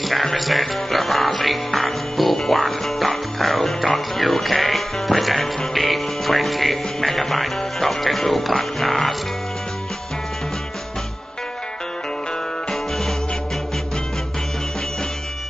services, Lavazzi at who1.co.uk present the 20 megabyte Doctor Who podcast.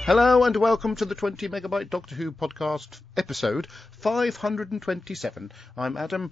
Hello and welcome to the 20 megabyte Doctor Who podcast episode 527. I'm Adam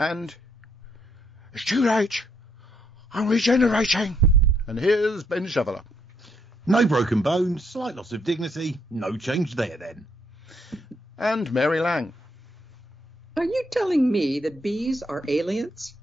and it's too late. I'm regenerating. And here's Ben Shoveler. No broken bones, slight loss of dignity, no change there then. And Mary Lang. Are you telling me that bees are aliens?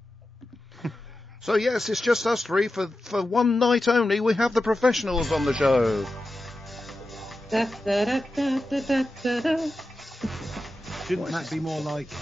So yes, it's just us three for, for one night only. We have the professionals on the show. Da, da, da. Shouldn't that be more like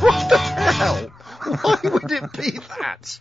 what the hell? Why would it be that?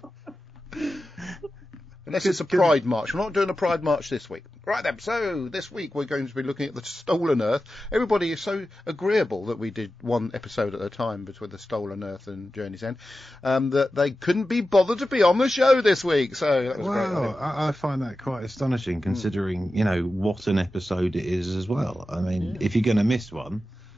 Unless it's a Pride March. We're not doing a Pride March this week. Right then, so this week we're going to be looking at the Stolen Earth. Everybody is so agreeable that we did one episode at a time between the Stolen Earth and Journey's End um, that they couldn't be bothered to be on the show this week. So that was great. I Wow, think. I, I find that quite astonishing considering, you know, what an episode it is as well. I mean, if you're going to miss one,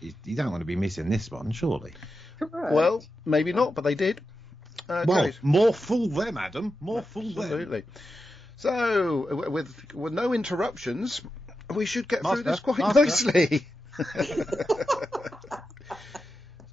you, you don't want to be missing this one, surely. Correct. Well, maybe not, but they did. Well, more fool them, Adam. More fool them. Absolutely. So, with with no interruptions, we should get through this quite master. nicely.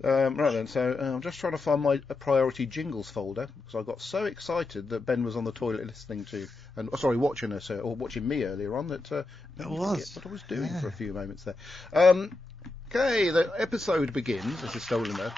um, right then, so uh, I'm just trying to find my uh, priority jingles folder because I got so excited that Ben was on the toilet listening to, and oh, sorry, watching us uh, or watching me earlier on that uh, me was. what I was doing Yeah. for a few moments there. Um, okay, the episode begins. This is Stolen Earth.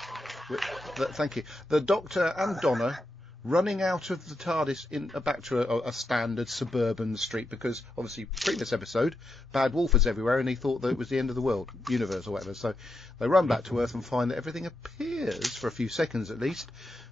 Thank you. The Doctor and Donna running out of the TARDIS in uh, back to a, a standard suburban street because obviously previous episode bad Wolf wolfers everywhere and he thought that it was the end of the world universe or whatever. So they run back to earth and find that everything appears for a few seconds at least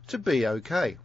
to be okay.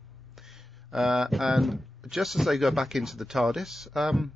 Uh, and just as they go back into the TARDIS um,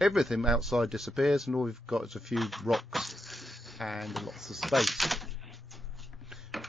everything outside disappears and all we've got is a few rocks and lots of space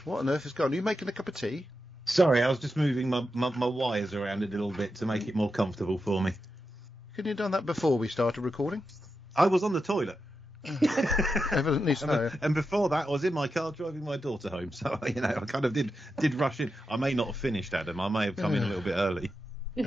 what on earth is going on? Are you making a cup of tea? Sorry, I was just moving my, my, my wires around a little bit to make it more comfortable for me. Couldn't you have done that before we started recording? I was on the toilet. Evidently so. And, and before that, I was in my car driving my daughter home. So you know, I kind of did did rush in. I may not have finished, Adam. I may have come in a little bit early.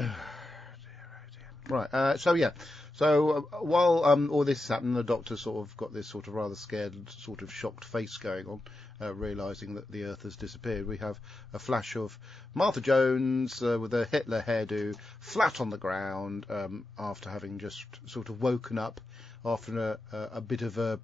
Right. Uh, so yeah. So uh, while um, all this is happening, the doctor sort of got this sort of rather scared, sort of shocked face going on, uh, realizing that the Earth has disappeared. We have a flash of Martha Jones uh, with a Hitler hairdo, flat on the ground, um, after having just sort of woken up after a, a, a bit of a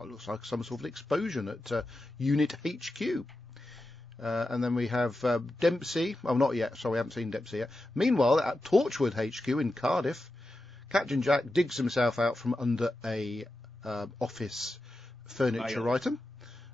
looks like some sort of explosion at uh, Unit HQ. Uh, and then we have uh, Dempsey. Oh, not yet. Sorry, we haven't seen Dempsey yet. Meanwhile, at Torchwood HQ in Cardiff, Captain Jack digs himself out from under a uh, office furniture item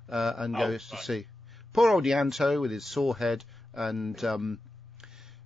uh, and goes to see poor old Ianto with his sore head and um,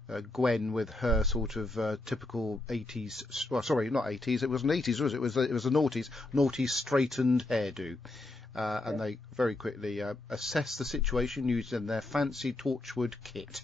uh, Gwen with her sort of uh, typical 80s. Well, sorry, not 80s. It wasn't 80s, was it? It was a, it was a noughties, naughty straightened hairdo. Uh, and they very quickly uh, assess the situation using their fancy Torchwood kit.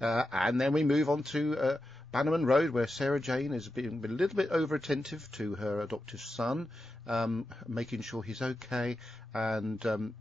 Uh, and then we move on to uh, Bannerman Road, where Sarah Jane is being a little bit over attentive to her adoptive son, um, making sure he's okay. And um,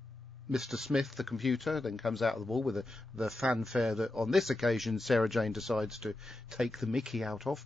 Mr. Smith, the computer, then comes out of the wall with the, the fanfare that on this occasion Sarah Jane decides to take the Mickey out of.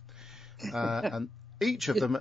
Uh, and each of them.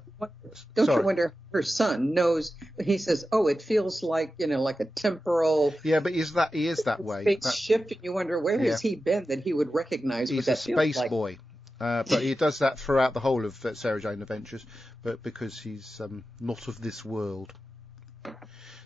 Don't Sorry. you wonder her son knows? He says, "Oh, it feels like you know, like a temporal Yeah, but is that he is that way? space That- shift." And you wonder where has he been that he would recognize he's a space like. boy. Uh, but he does that throughout the whole of uh, Sarah Jane Adventures, but because he's um, not of this world.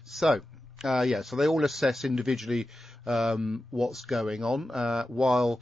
So, uh, yeah, so they all assess individually um, what's going on, uh, while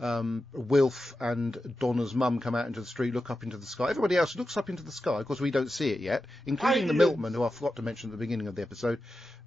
um, Wilf and Donna's mum come out into the street, look up into the sky. Everybody else looks up into the sky Of course, we don't see it yet, including the milkman, who I forgot to mention at the beginning of the episode.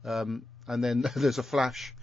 Um, and then there's a flash,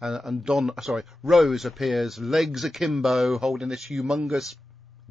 and, and Don, sorry, Rose appears, legs akimbo, holding this humongous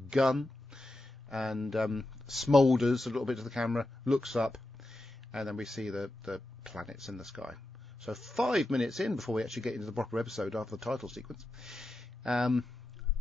gun, and um, smoulders a little bit to the camera, looks up, and then we see the, the planets in the sky. So five minutes in before we actually get into the proper episode after the title sequence. Um,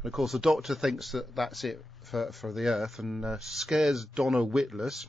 And of course, the Doctor thinks that that's it for for the Earth, and uh, scares Donna witless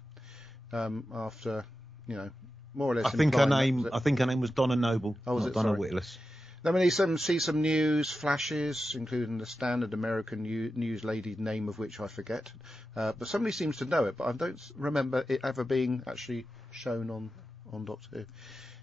um, after you know more or less. I think her name. that- I think her name was Donna Noble. Oh, was it? Donna Sorry. Witless. Then we need some see some news flashes, including the standard American new, news lady's name of which I forget. Uh, but somebody seems to know it, but I don't remember it ever being actually shown on on Doctor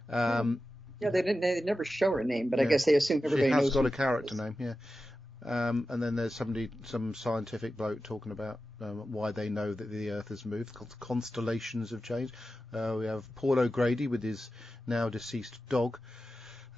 Who. Um, Yeah, they didn't. They never show her name, but I guess they assume everybody she has knows. got a character name, yeah. Um, and then there's somebody, some scientific bloke talking about um, why they know that the Earth has moved. Constellations have changed. Uh, we have Paul O'Grady with his now deceased dog.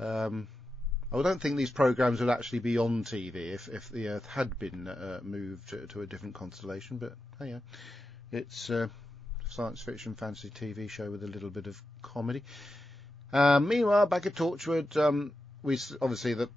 Um, I don't think these programs would actually be on TV if, if the Earth had been uh, moved to, to a different constellation. But hey, yeah, it's a science fiction fantasy TV show with a little bit of comedy. Um, meanwhile, back at Torchwood, um, we obviously the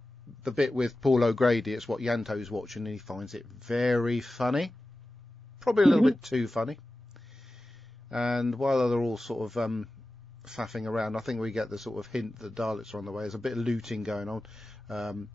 the bit with Paul O'Grady. It's what Ianto's watching, and he finds it very funny, probably a little bit too funny. And while they're all sort of um, faffing around, I think we get the sort of hint that Daleks are on the way. There's a bit of looting going on. Um,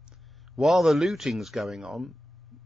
while the looting's going on,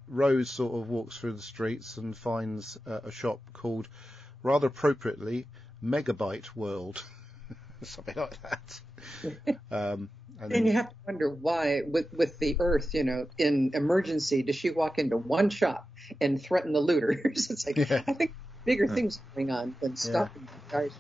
Rose sort of walks through the streets and finds uh, a shop called, rather appropriately, Megabyte World, something like that. um, and And you have to wonder why, with with the Earth, you know, in emergency, does she walk into one shop and threaten the looters? it's like Yeah. I think bigger things going on than stopping the guys.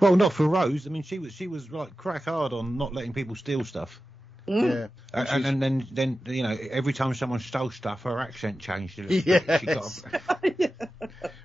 Well, not for Rose. I mean, she was she was like crack hard on not letting people steal stuff. yeah, And, she's- and, then, then, you know, every time someone stole stuff, her accent changed. A little bit. Yes. She got,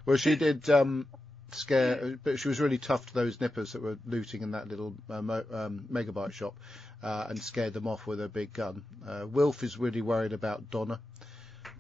Well, she did um, scare, but she was really tough to those nippers that were looting in that little uh, mo- um, megabyte shop, uh, and scared them off with her big gun. Uh, Wilf is really worried about Donna.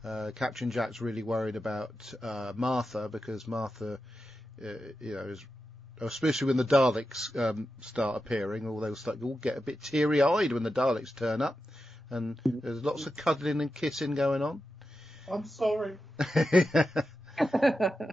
Uh, Captain Jack's really worried about uh, Martha because Martha, uh, you know, is especially when the Daleks um, start appearing, or they'll start all get a bit teary-eyed when the Daleks turn up, and there's lots of cuddling and kissing going on. I'm sorry.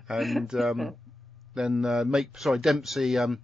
and um, then uh, make sorry Dempsey um,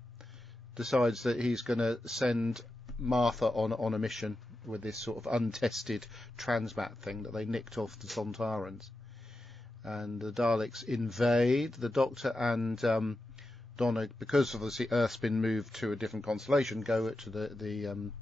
decides that he's going to send Martha on on a mission with this sort of untested transmat thing that they nicked off the Sontarans, and the Daleks invade the Doctor and um, Donna because obviously Earth's been moved to a different constellation. Go to the the um,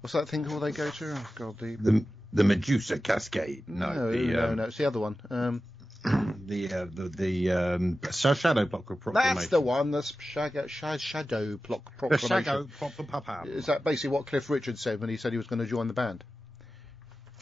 what's that thing called they go to? Oh God, the the the Medusa Cascade. No, no, the no, um, no, it's the other one. The uh, the the um, Shadow Block Proclamation. that's the one. The Shadow, Shadow Block The Proclamation. Shadow Pro- Papa. Is that basically what Cliff Richard said when he said he was going to join the band?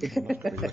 Oh,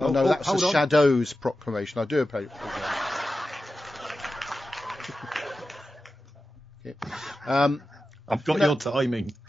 Oh, no, oh, that's the on. Shadows Proclamation. I do apologize. Okay. Um, I've got No. your timing.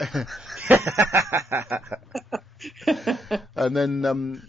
and then um,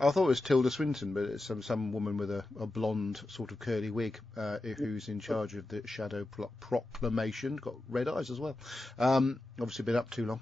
I thought it was Tilda Swinton, but it's some some woman with a, a blonde sort of curly wig uh, who's in charge of the Shadow Proclamation. Got red eyes as well. Um, obviously been up too long.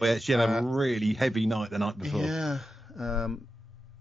Well, she had a Uh, really heavy night the night before. Yeah. Um,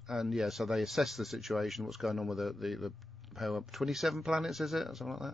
and yeah, so they assess the situation, what's going on with the, the, the how, 27 planets, is it? Something like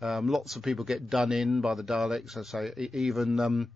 that. Um, lots of people get done in by the Daleks. I say even um,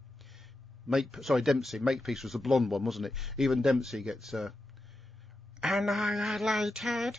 make sorry Dempsey Makepeace was the blonde one, wasn't it? Even Dempsey gets uh, annihilated.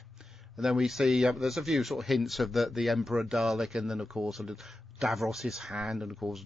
And then we see uh, there's a few sort of hints of the the Emperor Dalek, and then of course a Davros's hand, and of course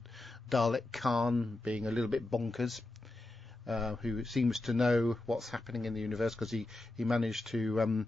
Dalek Caan being a little bit bonkers uh, who seems to know what's happening in the universe because he, he managed to um,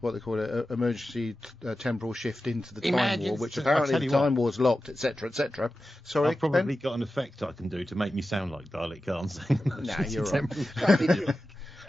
what they call it, a, emergency t- uh, temporal shift into the time war, which apparently the you what. time war's locked, etc., etc. Sorry, I've probably got an effect I can do to make me sound like Dalek Caan saying that. Nah, you're right.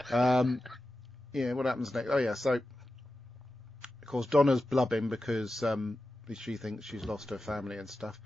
Um, yeah, what happens next? Oh yeah, so of course Donna's blubbing because um, she thinks she's lost her family and stuff.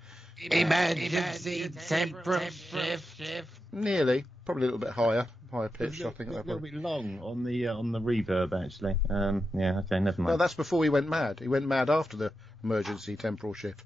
Emergency temporal shift. Nearly, probably a little bit higher, higher It's pitched. I think. a that little probably- bit long on the uh, on the reverb actually. Um, yeah, okay, never No, mind. that's before he went mad. He went mad after the emergency temporal shift.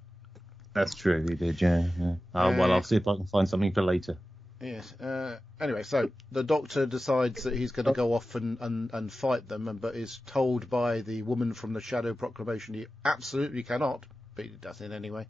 That's true. He did. Yeah. yeah. Oh well, I'll see if I can find something for later. Yes. Uh, anyway, so the doctor decides that he's going to go off and, and, and fight them, and, but is told by the woman from the Shadow Proclamation he absolutely cannot, but he does it anyway.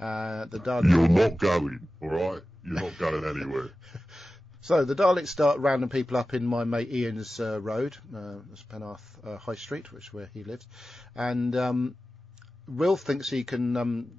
Uh, the You're not going, all right? You're not going anywhere. So the Daleks start rounding people up in my mate Ian's uh, road, uh, that's Penarth uh, High Street, which is where he lives, and um, Wilf thinks he can um,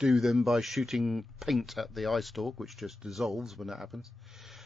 do them by shooting paint at the eye stalk, which just dissolves when that happens.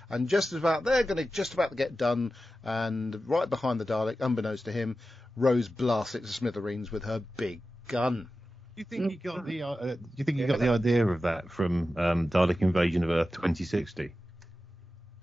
And just about they're going to just about to get done, and right behind the Dalek, unbeknownst to him, Rose blasts it to smithereens with her big gun. Do you think he got the uh, do you think he got the idea of that from um, Dalek Invasion of Earth 2060?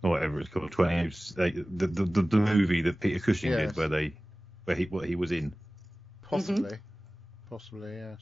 Or whatever it's called, 20, uh, the, the, the, the movie that Peter Cushing Yes. did, where they, where he, what he was in. Possibly, possibly yes.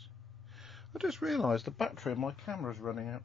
I just realised the battery of my camera is running out.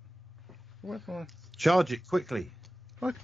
Where's my? Charge it quickly. Like,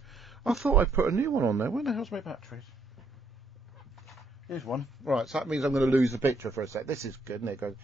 I thought I put a new one on there. Where the hell's my batteries? Here's one. Right, so that means I'm going to lose the picture for a sec. This is good, isn't it? Goes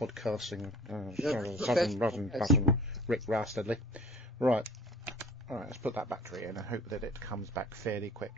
podcasting. Uh, Yeah, southern, professional, southern, southern, Rick Rastedly. Right. All right, let's put that battery in and hope that it comes back fairly quick.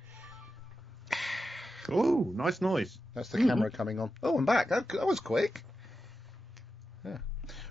Oh, nice noise. That's the camera coming on. Oh, I'm back. That, that was quick.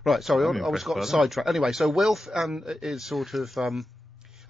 Right. Sorry, I'm I, I was got sidetracked. Anyway, so Wilf and is sort of. Um,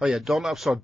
oh yeah, Don. I'm sorry.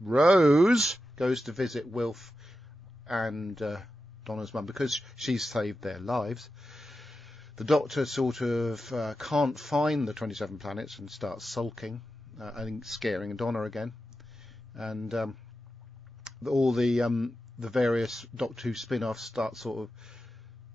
Rose goes to visit Wilf and uh, Donna's mum because she's saved their lives. The Doctor sort of uh, can't find the 27 planets and starts sulking uh, and scaring Donna again. And um, all the um, the various Doctor Who spin-offs start sort of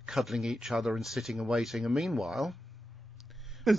cuddling each other and sitting and waiting. And meanwhile,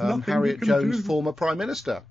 um, Harriet Jones, do. former Prime Minister,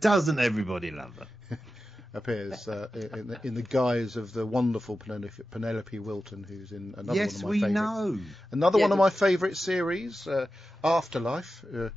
Doesn't everybody love her? appears uh, in, the, in the guise of the wonderful Penelope, Penelope Wilton, who's in another yes, one of my we know. Another Yeah, one of my favourite series, uh, Afterlife, uh,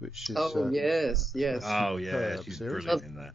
which is Oh uh, yes, yes. Oh yeah, she's series. brilliant in that.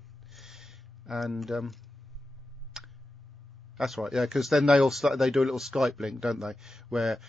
and um, that's right, yeah, because then they all start, they do a little Skype link, don't they, where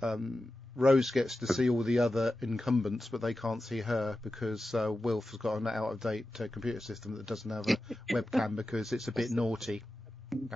um, Rose gets to see all the other incumbents, but they can't see her because uh, Wilf has got an out-of-date uh, computer system that doesn't have a webcam because it's a bit naughty.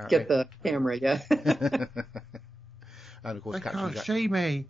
Get the camera, yeah. and of course, They Captain can't Jack. see me.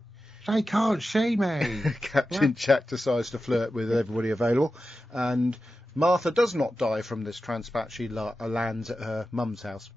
They can't see me. Captain Jack decides to flirt with everybody available, and Martha does not die from this transmat. She la- uh, lands at her mum's house,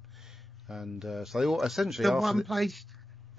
and uh, so they all essentially the one the- place,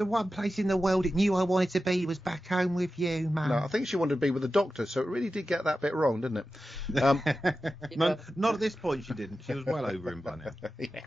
the one place in the world it knew I wanted to be was back home with you, Mum. No, I think she wanted to be with the doctor, so it really did get that bit wrong, didn't it? Um, No, not at this point. She didn't. She was well over him by now. yeah.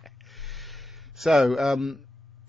So um,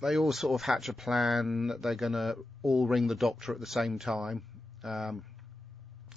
they all sort of hatch a plan. That they're going to all ring the doctor at the same time. Um,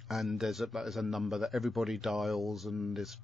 and there's a, there's a number that everybody dials, and this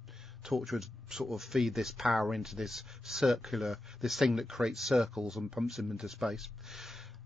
would sort of feed this power into this circular, this thing that creates circles and pumps them into space.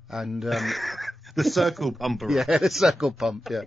And um, The circle pumper. yeah, the circle pump. Yeah,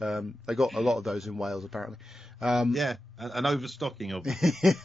um, they got a lot of those in Wales apparently. Um, Yeah, an, overstocking of.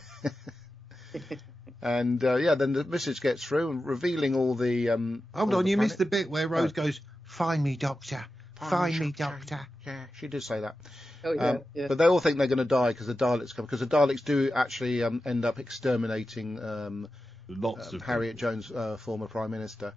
and uh, yeah, then the message gets through, and revealing all the. Um, Hold all on, the you planet- missed the bit where Rose goes, "Find me, Doctor. Find me, Doctor." Yeah, she did say that. Oh yeah, Um, yeah. But they all think they're going to die because the Daleks come. Because the Daleks do actually um, end up exterminating um, Lots um, of Harriet Jones, uh, former Prime Minister.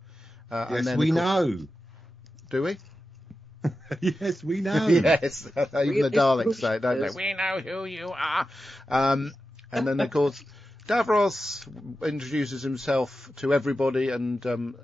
Uh, Yes, and then, we course- know. Do we? yes, we know. yes, even the Really? Daleks say, don't they? We know who you are. Um, and then, of course, Davros introduces himself to everybody, and um,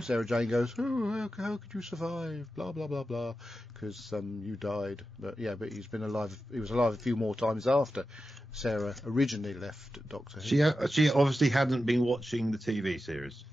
Sarah Jane goes, "Oh, how, how could you survive?" Blah blah blah blah, because um, you died. But yeah, but he's been alive. He was alive a few more times after Sarah originally left Doctor Who. She she obviously hadn't been watching the TV series.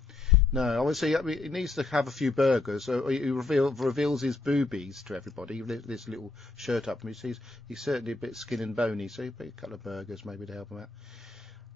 No, I would say I mean, he needs to have a few burgers. So he reveal, reveals his boobies to everybody. This little shirt up, and he sees he's certainly a bit skin and bony. So a couple of burgers maybe to help him out.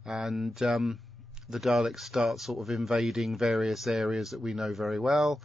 And um, the Daleks start sort of invading various areas that we know very well.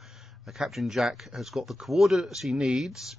Uh, Captain Jack has got the coordinates he needs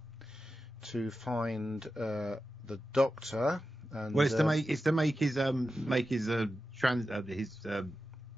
to find uh, the Doctor. And, Well, it's to uh, make it's to make his um make his uh, trans uh, his um,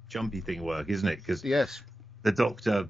jumpy thing work, isn't it? Because yes, the doctor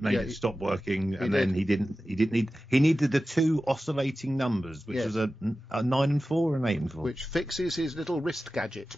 made Yeah, it stop working, and then he didn't. He didn't need. He needed the two oscillating numbers, which Yes. was a, a nine and four and eight and four. which fixes his little wrist gadget.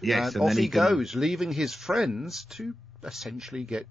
Yes, and, and off then he, he, can- goes, leaving his friends to essentially get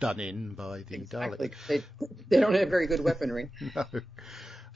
done in by the Exactly. Dalek. They, they don't have very good weaponry. No.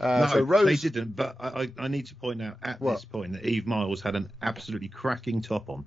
Uh, no, so Rose, they didn't. But I, I, I need to point out at What? this point that Eve Myles had an absolutely cracking top on.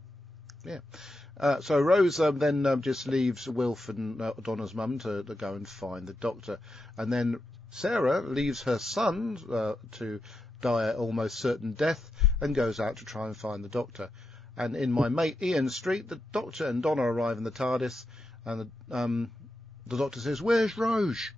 Uh, so Rose um, then um, just leaves Wilf and uh, Donna's mum to, to go and find the doctor, and then Sarah leaves her son uh, to die a almost certain death and goes out to try and find the doctor. And in my mate Ian Street, the doctor and Donna arrive in the TARDIS, and the, um, the doctor says, "Where's Rose?"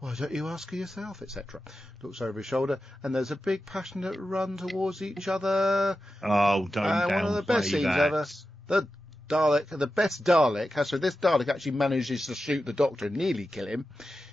Why don't you ask her yourself, etc. Looks over his shoulder, and there's a big passionate run towards each other. Oh, don't Uh, one of the best downplay scenes that. ever. The Dalek, the best Dalek. So this Dalek actually manages to shoot the Doctor and nearly kill him.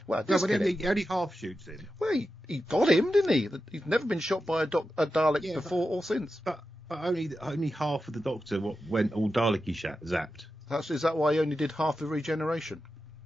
Well, No, but kill he, he only half shoots him. Well, he, he got him, didn't he? He's never been shot by a, doc, a Dalek Yeah, but- before or since. But, but only only half of the Doctor went all Dalek-y zapped. That's, is that why he only did half the regeneration?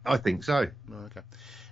I think so. Oh, okay.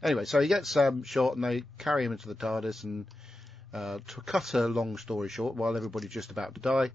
Anyway, so he gets um, shot and they carry him into the TARDIS and uh, to cut a long story short, while everybody's just about to die,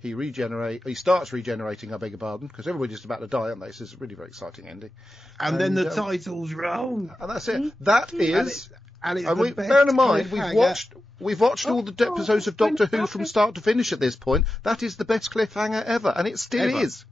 he regenerate. He starts regenerating. I beg your pardon, because everybody's just about to die, aren't they? So it's a really very exciting ending. And, then the um, titles wrong. And that's it. That is. And, is. it, and it's And the we, best bear in mind, we've watched we've watched all the Oh, episodes of oh, Doctor Who from start to finish at this point. That is the best cliffhanger ever, and it still Ever. is.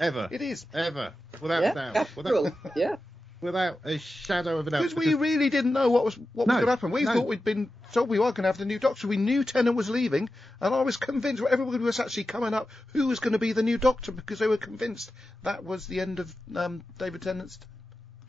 ever, It is ever, without Yeah, doubt, after without, all, yeah. Without a shadow of a doubt. because we really didn't know what was what was going to happen. We no. thought we'd been told we were going to have the new Doctor. We knew Tennant was leaving, and I was convinced everybody was actually coming up who was going to be the new Doctor because they were convinced that was the end of um, David Tennant's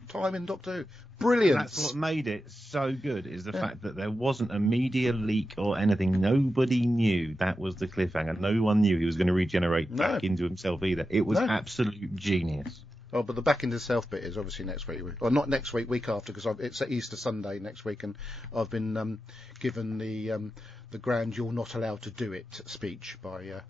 time in Doctor Who. Brilliant. That's what made it so good is the Yeah. fact that there wasn't a media leak or anything. Nobody knew that was the cliffhanger. No one knew he was going to regenerate No. back into himself either. It was No. absolute genius. Oh, but the back into the self bit is obviously next week, or not next week, week after, because it's Easter Sunday next week, and I've been um, given the um, the grand "you're not allowed to do it" speech by uh,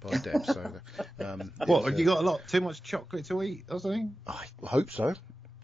by Deb. So, um, What? it's, Have uh, you got a lot too much chocolate to eat or something? I hope so.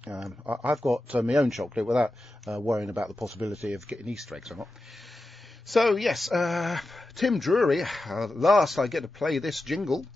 Um, I, I've got uh, my own chocolate without uh, worrying about the possibility of getting Easter eggs or not. So yes, uh, Tim Drury. Uh, last, I get to play this jingle.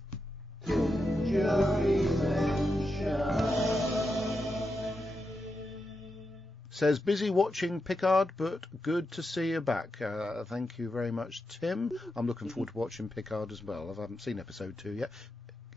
Says busy watching Picard, but good to see you back. Uh, thank you very much, Tim. I'm looking forward to watching Picard as well. I haven't seen episode two yet.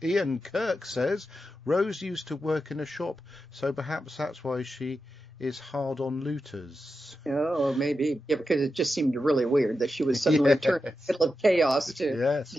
Ian Kirk says Rose used to work in a shop, so perhaps that's why she is hard on looters. Oh, maybe. Yeah, because it just seemed really weird that she was suddenly turned in the middle of chaos to. Yes.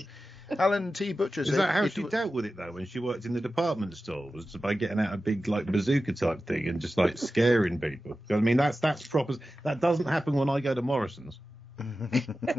Alan T. Butcher Is that how it she wa- dealt with it though when she worked in the department store? Was by getting out a big like bazooka type thing and just like scaring people? I mean that's that's proper. That doesn't happen when I go to Morrison's.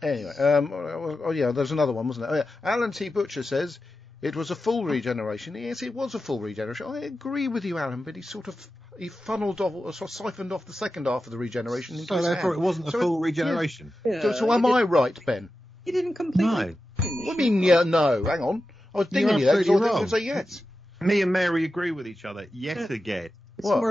Anyway, um, oh, yeah, there's another one, wasn't there? Oh, yeah. Alan T. Butcher says it was a full regeneration. Yes, it was a full regeneration. I agree with you, Alan, but he sort of he funneled off, or sort of siphoned off the second half of the regeneration. into So his therefore, hand. it wasn't a So full it- regeneration. Yeah, So, so am I right, Ben? He didn't completely. No, finish What do you mean, yeah, no? Hang on. I was You're dinging you there because I was going to say yes. me and Mary agree with each other yet again. It's What? more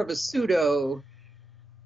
of a pseudo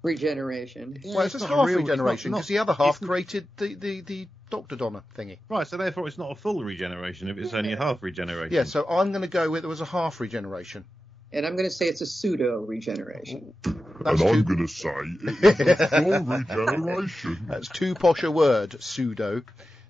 regeneration. well, it's it's just not a half real- regeneration because the other half it's created the, the, the Doctor Donna thingy. Right, so therefore it's not a full regeneration if it's only a half regeneration. Yeah, so I'm going to go with there was a half regeneration. And I'm going to say it's a pseudo regeneration. That's and I'm going to say it's a full regeneration. that's too posh a word, pseudo.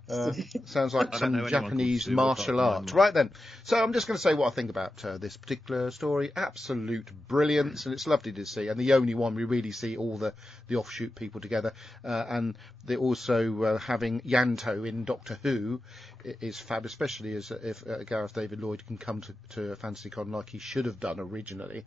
Uh, sounds like some Japanese martial art. Right then, so I'm just going to say what I think about uh, this particular story. Absolute brilliance, and it's lovely to see. And the only one we really see all the, the offshoot people together, uh, and they're also uh, having Ianto in Doctor Who i- fab, especially as if uh, Gareth David Lloyd can come to, to FanTCCon like he should have done originally.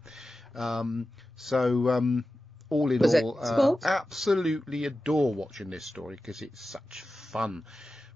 Um, so. Um, all in Was all, uh, absolutely adore watching this story because it's such fun.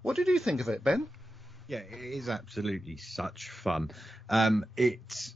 What did you think of it, Ben? Yeah, it is absolutely such fun. Um, it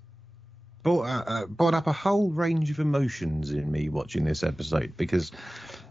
brought, uh, uh, brought up a whole range of emotions in me watching this episode because,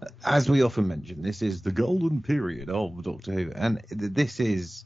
uh, as we often mention, this is the golden period of Doctor Who, and this is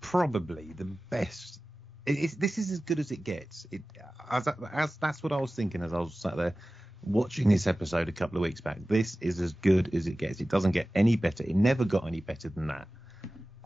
probably the best. It, this is as good as it gets. It, as, as that's what I was thinking as I was sat there watching this episode a couple of weeks back. This is as good as it gets. It doesn't get any better. It never got any better than that.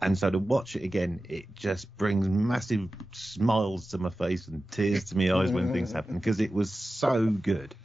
And so to watch it again, it just brings massive smiles to my face and tears to my eyes when things happen because it was so good.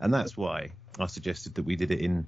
And that's why I suggested that we did it in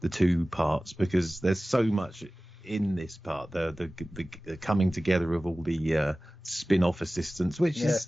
the two parts because there's so much in this part the the, the, the coming together of all the uh, spin-off assistants which Yeah. is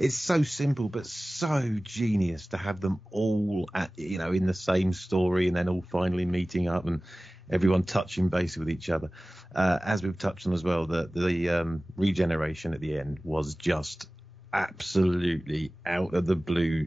it's so simple but so genius to have them all at you know in the same story and then all finally meeting up and everyone touching base with each other. Uh, as we've touched on as well the the um, regeneration at the end was just absolutely out of the blue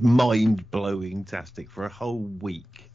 mind-blowing tastic for a whole week.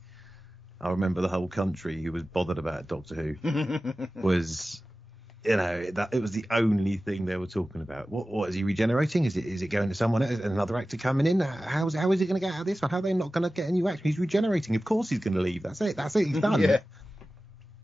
I remember the whole country who was bothered about Doctor Who was, you know, that it was the only thing they were talking about. What, what is he regenerating? Is it is it going to someone else? Another actor coming in? How's how is he going to get out of this one? How are they not going to get a new actor? He's regenerating. Of course he's going to leave. That's it. That's it. He's done. Yeah.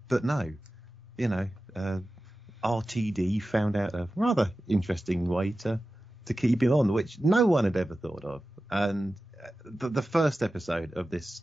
But no, you know, uh, RTD found out a rather interesting way to to keep him on, which no one had ever thought of. And uh, the, the first episode of this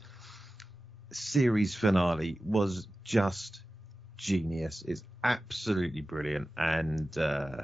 series finale was just genius. It's absolutely brilliant, and uh,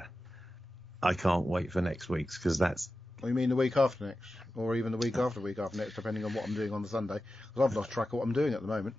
I can't wait for next week's because that's Or you mean the week after next, or even the week after week after next, depending on what I'm doing on the Sunday? Because I've lost track of what I'm doing at the moment.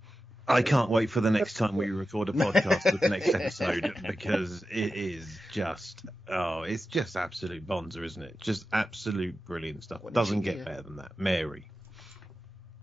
I can't wait for the next time we record a podcast with the next episode because it is just oh, it's just absolute bonza, isn't it? Just absolute brilliant stuff. Doesn't get better than that. Mary.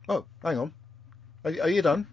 Oh, hang on. Are, are you done?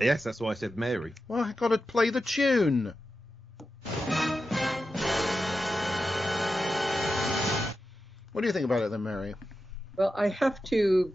Yes, that's why I said Mary. Well, I got to play the tune. What do you think about it then, Mary? Well, I have to,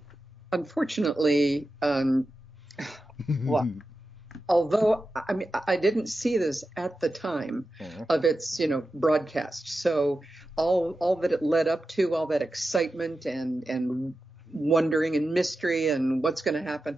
unfortunately, um, What? although I mean I didn't see this at the time Mhm. of its you know broadcast, so all all that it led up to, all that excitement and and wondering and mystery and what's going to happen,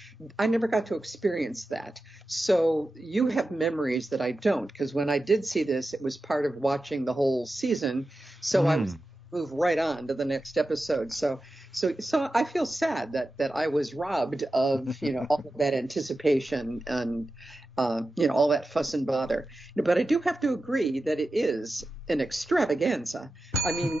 I never got to experience that. So you have memories that I don't, because when I did see this, it was part of watching the whole season, so I was move right on to the next episode. So so so I feel sad that that I was robbed of you know all of that anticipation and uh, you know all that fuss and bother. But I do have to agree that it is an extravaganza. I mean.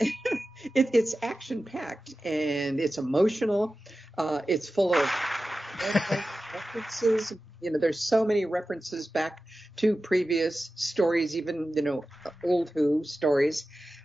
it, it's action packed and it's emotional. Uh, it's full of references. You know, there's so many references back to previous stories, even you know old Who stories.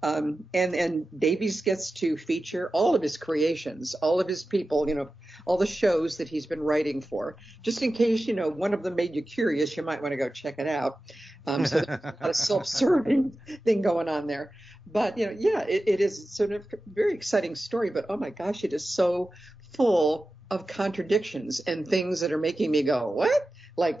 Um, and and Davies gets to feature all of his creations, all of his people, you know, all the shows that he's been writing for. Just in case you know one of them made you curious, you might want to go check it out. Um, so there's a self-serving thing going on there. But you know, yeah, it, it is sort of a very exciting story. But oh my gosh, it is so full of contradictions and things that are making me go, what? Like,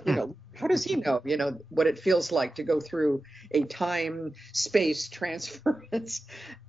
you know, how does he know, you know, what it feels like to go through a time space transference?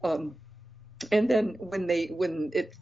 Um, and then when they, when it,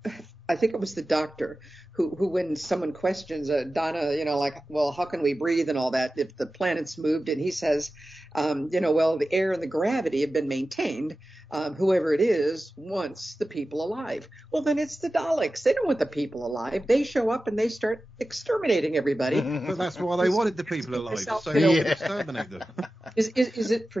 I think it was the doctor who, who when someone questions uh, Donna, you know, like, well, how can we breathe and all that if the planet's moved? And he says, um, you know, well, the air and the gravity have been maintained. Um, whoever it is wants the people alive. Well, then it's the Daleks. They don't want the people alive. They show up and they start exterminating everybody. But that's why they wanted the people alive, so they exterminate them. is, is is it for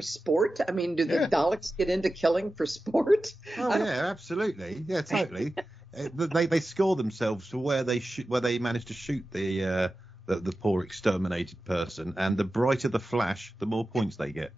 sport? I mean, do the Yeah. Daleks get into killing for sport? Oh yeah, absolutely. Yeah, totally. Uh, they they score themselves for where they where they managed to shoot the, uh, the the poor exterminated person, and the brighter the flash, the more points they get.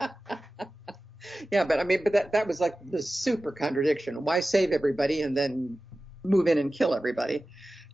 Yeah, but I mean, but that that was like the super contradiction. Why save everybody and then move in and kill everybody?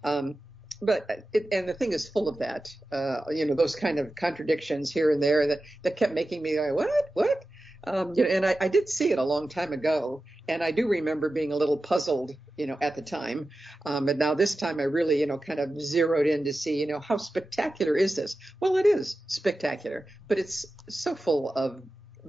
Um, but it, and the thing is full of that. Uh, you know, those kind of contradictions here and there that that kept making me go, what, what? Um, you know, and I, I did see it a long time ago, and I do remember being a little puzzled, you know, at the time. Um, and now this time I really, you know, kind of zeroed in to see, you know, how spectacular is this? Well, it is spectacular, but it's so full of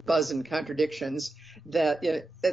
buzz and contradictions that, you know,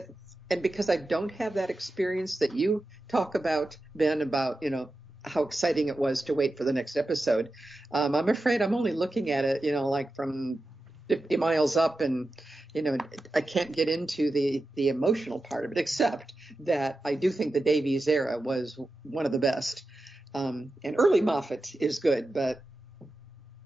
and because I don't have that experience that you talk about, Ben, about, you know, how exciting it was to wait for the next episode, um, I'm afraid I'm only looking at it, you know, like from 50 miles up and you know i can't get into the the emotional part of it except that i do think the davies era was one of the best um, and early moffat is good but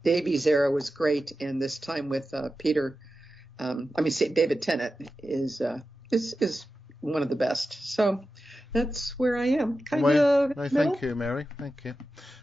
davies era was great and this time with uh, peter um, i mean david tennant is uh, is is one of the best. So that's where I am. Kind Well, of. no, thank you, Mary. Thank you.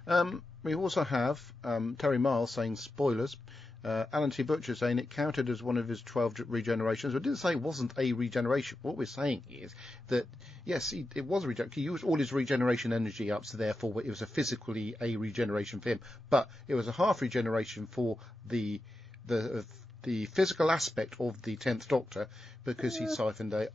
Um, we also have um, Terry Miles saying spoilers. Uh, Alan T. Butcher saying it counted as one of his 12 regenerations. We didn't say it wasn't a regeneration. What we're saying is that, yes, he, it was a regeneration. He used all his regeneration energy up, so therefore it was a physically a regeneration for him. But it was a half regeneration for the the the physical aspect of the 10th Doctor because he siphoned a,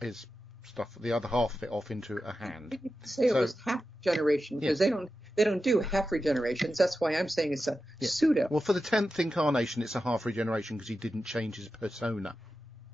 his stuff, the other half of it off into a hand. Say So- it was half generation because they don't they don't do half regenerations. That's why I'm saying it's a Yeah. pseudo. Well, for the 10th incarnation, it's a half regeneration because he didn't change his persona.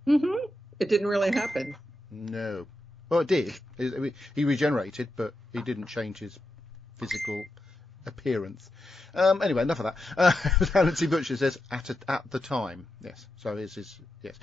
Mm-hmm. It didn't really happen. No. Well, it did. He regenerated, but he didn't change his physical appearance. Um, anyway, enough of that. Uh, Alan T. Butcher says, at, a, at the time. Yes. So it's is yes.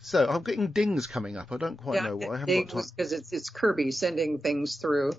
So I'm getting dings coming up. I don't quite know why. I haven't got time. because it's it's Kirby sending things through.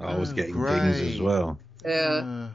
I was Oh, getting great. dings as well. Yeah.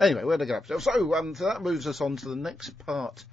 Uh, anyway, where did I get up to? So, um, so that moves us on to the next part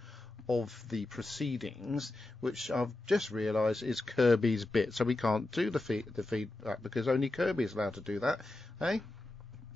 of the proceedings, which I've just realised is Kirby's bit. So we can't do the feed, the feedback because only Kirby is allowed to do that. Eh?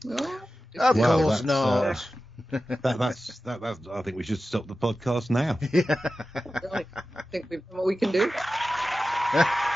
Oh, Of Well, course not. uh, That, that's, that, that's, I think we should stop the podcast now. really? I think we've done what we can do.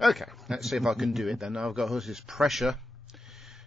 okay, let's see if I can do it then. I've got this pressure.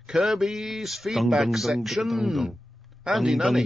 Kirby's feedback section. Andy Nunny.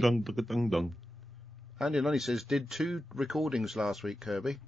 Andy Nunny says, did two recordings last week, Kirby.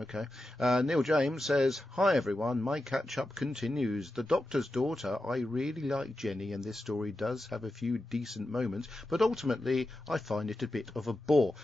Okay. Uh, Neil James says, Hi everyone, my catch up continues. The Doctor's daughter, I really like Jenny, and this story does have a few decent moments, but ultimately I find it a bit of a bore.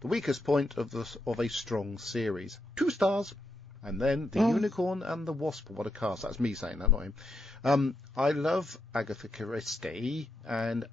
The weakest point of the, of a strong series. Two stars. And then the Oh. unicorn and the wasp. What a cast! That's me saying that, not him. Um, I love Agatha Christie and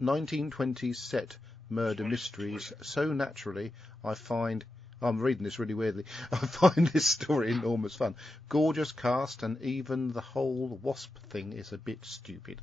1920s set murder mysteries so naturally. I find I'm reading this really weirdly. I find this story enormous fun. Gorgeous cast, and even the whole wasp thing is a bit stupid.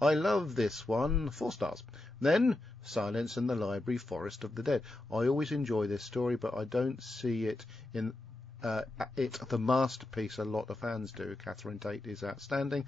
I love this one. Four stars. Then, Silence in the Library, Forest of the Dead. I always enjoy this story, but I don't see it in uh, it the masterpiece a lot of fans do. Catherine Tate is outstanding.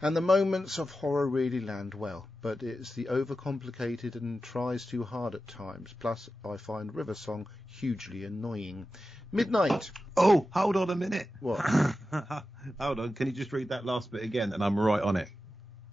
And the moments of horror really land well, but it's the overcomplicated and tries too hard at times. Plus, I find River Song hugely annoying. Midnight. Oh, hold on a minute. What? hold on. Can you just read that last bit again? And I'm right on it.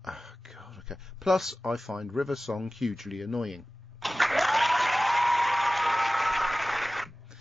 Oh, God, okay. Plus, I find River Song hugely annoying.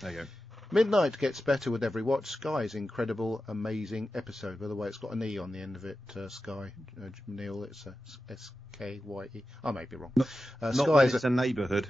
There you go. Midnight gets better with every watch. Sky's incredible, amazing episode. By the way, it's got an E on the end of it. Uh, Sky, uh, Neil, it's a S K Y E. I may be wrong. Uh, Not Sky when is it's a neighbourhood.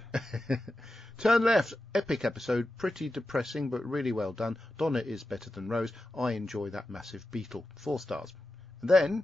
Turn left, epic episode, pretty depressing but really well done. Donna is better than Rose. I enjoy that massive beetle. Four stars. And then,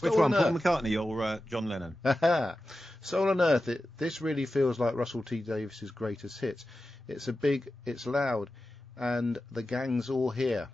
Which Stolen one, Paul McCartney or uh, John Lennon? Soul on Earth. It, this really feels like Russell T Davies's greatest hits. It's a big, it's loud, and the gang's all here.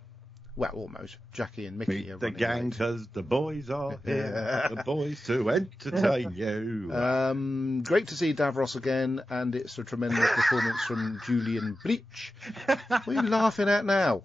Well, almost. Jackie and Mickey Meet are the gang, late. 'cause the boys are here. the boys to entertain you. Um, great to see Davros again, and it's a tremendous performance from Julian Bleach. What are you laughing at now?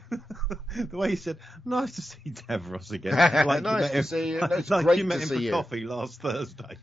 the way he said, "Nice to see Davros again." Like Nice to him- see you. It's like great you met to him see for you. coffee last Thursday.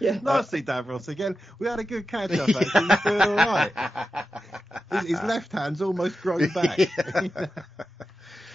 Yeah. nice to see Davros again. We had a good catch up. Actually, he's doing all right. His, his left hand's almost grown back.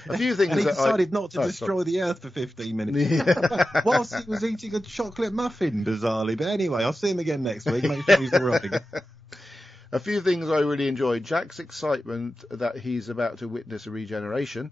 A few things and he that I- decided not to Oh, destroy the earth for 15 minutes. Whilst he was eating a chocolate muffin, bizarrely. But anyway, I'll see him again next week. Make sure he's all right. A few things I really enjoyed. Jack's excitement that he's about to witness a regeneration.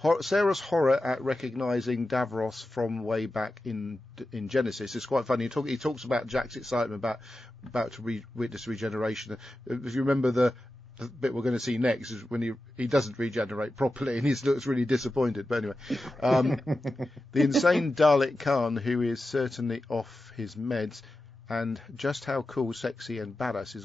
Hor- Sarah's horror at recognizing Davros from way back in in Genesis is quite funny. He, talk, he talks about Jack's excitement about about to re- witness regeneration. If you remember the, the bit we're going to see next is when he he doesn't regenerate properly and he looks really disappointed. But anyway, um, the insane Dalek Caan, who is certainly off his meds, and just how cool, sexy, and badass is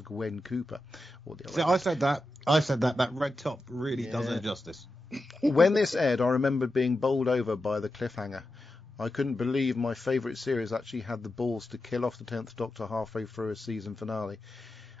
Gwen Cooper. See, I said that. I said that. That red top really does Yeah. her justice. when this aired, I remembered being bowled over by the cliffhanger. I couldn't believe my favourite series actually had the balls to kill off the Tenth Doctor halfway through a season finale,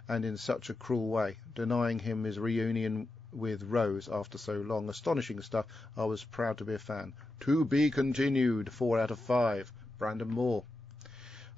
and in such a cruel way, denying him his reunion with Rose after so long. Astonishing stuff. I was proud to be a fan. To be continued. Four out of five. Brandon Moore.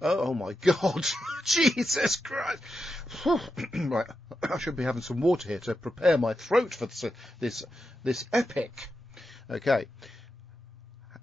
Oh, oh my God. Jesus Christ. right. I should be having some water here to prepare my throat for this, this, this epic. Okay.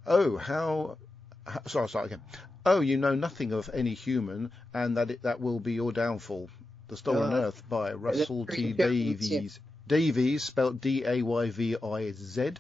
Oh, how, how sorry, I'll start again. Oh, you know nothing of any human, and that it, that will be your downfall. The Stolen Uh, Earth by Russell T. Davies. Davies, spelled D-A-Y-V-I-Z.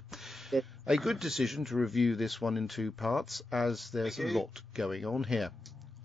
Yeah. A good decision to review this one in two parts, as there's a lot going on here.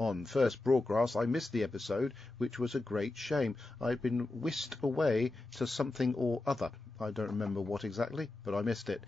On first broadcast, I missed the episode, which was a great shame. I'd been whisked away to something or other. I don't remember what exactly, but I missed it.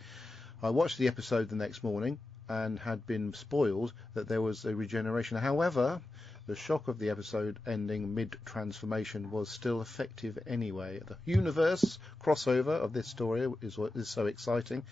I watched the episode the next morning and had been spoiled that there was a regeneration. However, the shock of the episode ending mid transformation was still effective anyway. The universe crossover of this story is what is so exciting.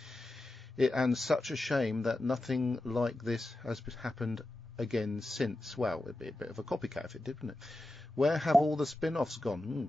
It, and such a shame that nothing like this has happened again since. Well, it'd be a bit of a copycat if it did, wouldn't it? Where have all the spin offs gone? Hmm.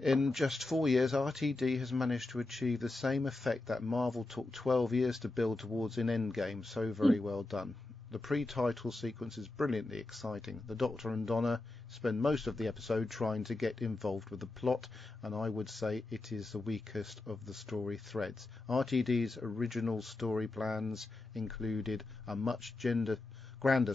In just four years, RTD has managed to achieve the same effect that Marvel took 12 years to build towards in Endgame. So very well done. The pre-title sequence is brilliantly exciting. The Doctor and Donna spend most of the episode trying to get involved with the plot, and I would say it is the weakest of the story threads. RTD's original story plans included a much gender grander,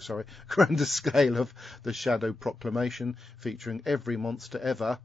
sorry, grander scale of the Shadow Proclamation, featuring every monster ever,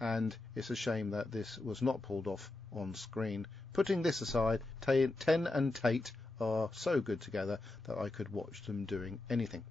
and it's a shame that this was not pulled off on screen. Putting this aside, Ten and Tate are so good together that I could watch them doing anything.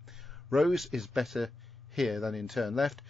Rose is better here than in Turn Left,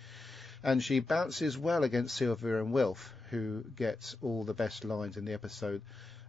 and she bounces well against Sylvia and Wilf, who gets all the best lines in the episode.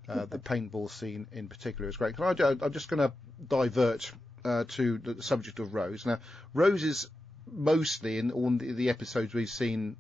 Uh, the paintball scene in particular is great. Can I, I'm just going to divert uh, to the subject of Rose. Now, Rose is mostly in all the, episodes we've seen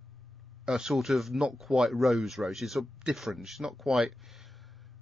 are sort of not quite Rose Rose. She's sort of different. She's not quite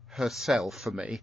herself for me.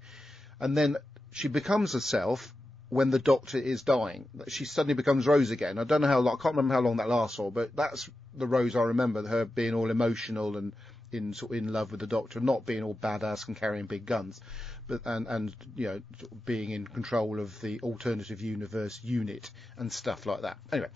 And then she becomes herself when the Doctor is dying. She suddenly becomes Rose again. I don't know how long. I can't remember how long that lasts for, but that's the Rose I remember. Her being all emotional and in sort of in love with the Doctor, not being all badass and carrying big guns, but and and you know being in control of the alternative universe unit and stuff like that. Anyway,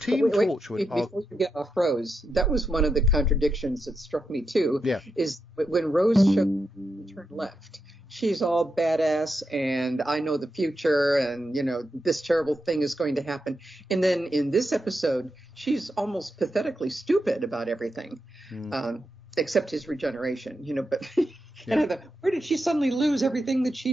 Team Wait, wait, Torchwood are Before you get off Rose, that was one of the contradictions that struck me too. Yeah. Is when Rose showed turn left, she's all badass and I know the future and you know this terrible thing is going to happen. And then in this episode, she's almost pathetically stupid about everything, Hmm. um, except his regeneration. You know, but Yeah. Thought, where did she suddenly lose everything that she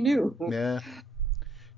knew? Yeah.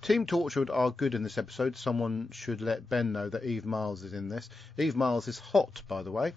Team Torchwood are good in this episode. Someone should let Ben know that Eve Myles is in this. Eve Myles is hot, by the way.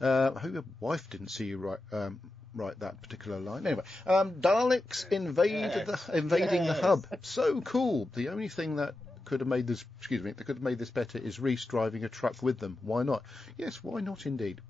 Uh, I hope your wife didn't see you write um, write that particular line. Anyway, um, Daleks invade the invading the hub. So cool. The only thing that could have made this excuse me that could have made this better is Rhys driving a truck with them. Why not? Yes, why not indeed.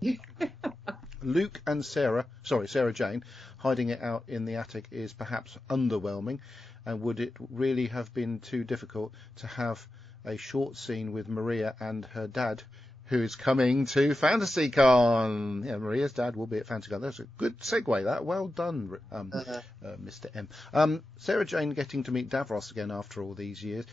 Luke and Sarah, sorry, Sarah Jane, hiding it out in the attic is perhaps underwhelming. And would it really have been too difficult to have a short scene with Maria and her dad, who is coming to FanTCCon? Yeah, Maria's dad will be at FanTCCon. That's a good segue. That well done, um, Uh, uh, Mr. M. Um, Sarah Jane getting to meet Davros again after all these years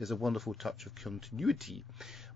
is a wonderful touch of continuity.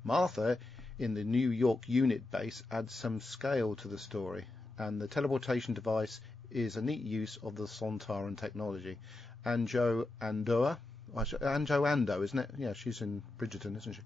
Martha in the New York unit base adds some scale to the story, and the teleportation device is a neat use of the Sontaran technology. Anjo Andoa, Adjoa Andoh, isn't it? Yeah, she's in Bridgerton, isn't she?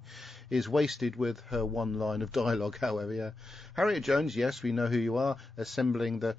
Is wasted with her one line of dialogue, however, yeah. Harriet Jones, yes, we know who you are, assembling the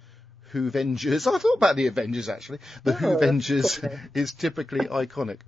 Whovengers. I thought about the Avengers, actually. The Oh, that's Whovengers cool. is typically iconic.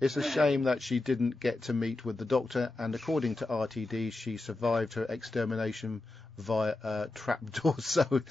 It's a shame that she didn't get to meet with the Doctor, and according to RTD, she survived her extermination via a trapdoor, so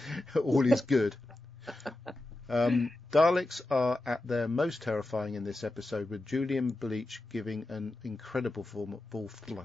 all is good. Um, Daleks are at their most terrifying in this episode, with Julian Bleach giving an incredible, form,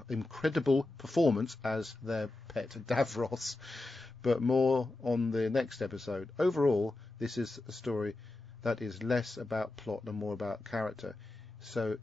incredible performance as their pet Davros. But more on the next episode. Overall, this is a story that is less about plot and more about character. So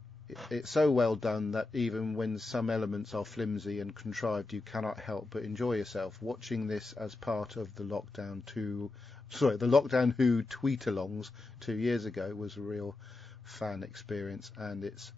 it's so well done that even when some elements are flimsy and contrived, you cannot help but enjoy yourself watching this as part of the lockdown two. Sorry, the lockdown who tweet-alongs two years ago was a real fan experience, and it's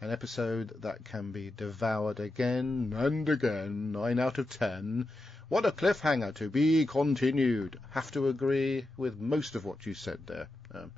an episode that can be devoured again and again. Nine out of ten. What a cliffhanger to be continued. Have to agree with most of what you said there, um,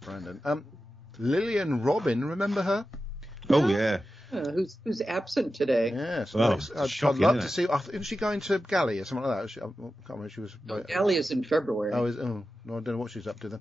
Brandon. Um, Lillian Robin, remember her? Oh yeah. Uh, who's who's absent today? Yes. Well, I'd- it's I'd, I'd love to see. I th- Isn't she going to Gally or something like that? She, I can't remember. She was. Oh, Gally is in February. Oh, is, oh, no, I don't know what she's up to then.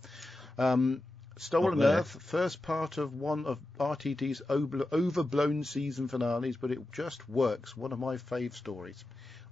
Um, Stolen Earth, first part of one of RTD's overblown season finales, but it just works. One of my fave stories.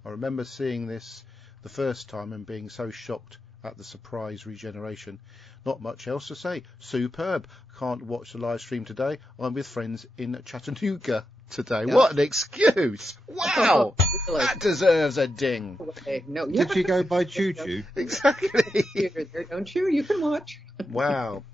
I remember seeing this the first time and being so shocked at the surprise regeneration. Not much else to say. Superb. Can't watch the live stream today. I'm with friends in Chattanooga today. Yeah. What an excuse! Wow! Really? that deserves a ding. No, you Did you go by Choo Choo? Exactly. theater there, don't you? You can watch. Wow.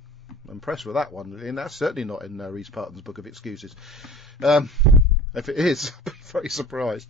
I'm impressed with that one. And that's certainly not in uh, Reese Parton's book of excuses. Um, if it is, I'll be very surprised.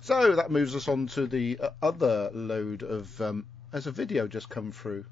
So that moves us on to the uh, other load of. Um, there's a video just come through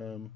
um,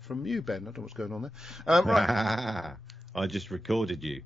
from you, Ben. I don't know what's going on there. Um, right, I just recorded you.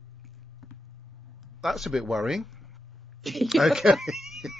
that's a bit worrying. Okay.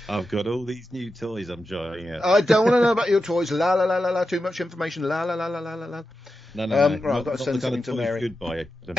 I've got all these new toys I'm trying out. I don't want to know about your toys. La la la la la. Too much information. La la la la la la la. No, no, Um, no. right, not, I've got to send the something to toys Mary. you'd buy. Them.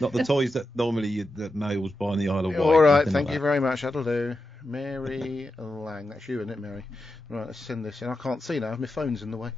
not the toys that normally you, that males buy in the Isle of Wight. All right, thank like you that. very much. That'll do. Mary Lang. That's you, isn't it, Mary? Right, let's send this in. I can't see now. My phone's in the way.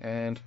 And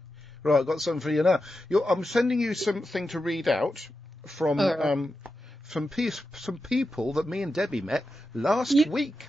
right, I've got something for you now. You're, I'm sending you something to read out from right. um, from pe- some people that me and Debbie met last Yeah. week.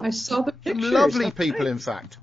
I saw the Some pictures. lovely people, in fact.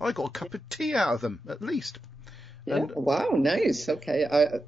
I got a cup of tea out of them, at least. Yeah. And- wow, nice. Okay. I,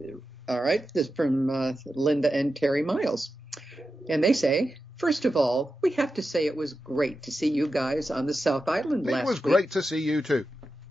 all right. This is from uh, Linda and Terry Miles. And they say, first of all, we have to say it was great to see you guys on the South Island It last week. It was week. great to see you too.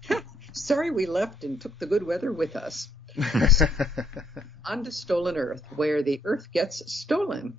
Sorry we left and took the good weather with us. On to Stolen Earth, where the Earth gets stolen.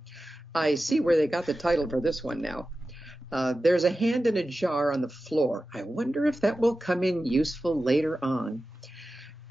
I see where they got the title for this one now. Uh, there's a hand in a jar on the floor. I wonder if that will come in useful later on.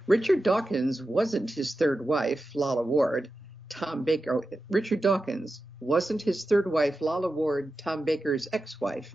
Richard Dawkins wasn't his third wife, Lala Ward. Tom Baker. Richard Dawkins wasn't his third wife, Lala Ward, Tom Baker's ex-wife.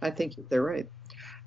I think they're right.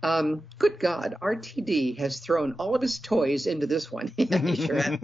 Um, good God, RTD has thrown all of his toys into this one. He sure has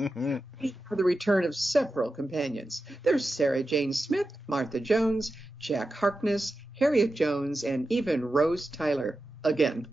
for the return of several companions. There's Sarah Jane Smith, Martha Jones, Jack Harkness, Harriet Jones, and even Rose Tyler again.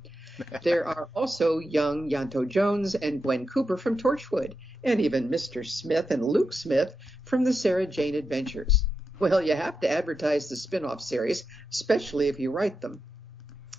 There are also young Ianto Jones and Gwen Cooper from Torchwood, and even Mr. Smith and Luke Smith from the Sarah Jane Adventures. Well, you have to advertise the spin off series, especially if you write them.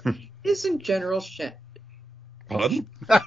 Hmm. Isn't General Shen- Pardon?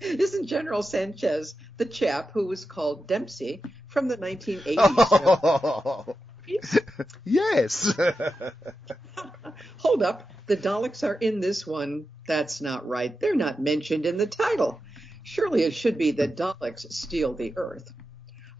Isn't General Sanchez the chap who was called Dempsey from the 1980s show? yes. Hold up, the Daleks are in this one. That's not right. They're not mentioned in the title. Surely it should be the Daleks steal the Earth.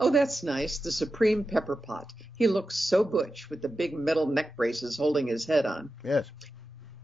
Oh, that's nice. The Supreme Pepper Pot. He looks so butch with the big metal neck braces holding his head on. yes.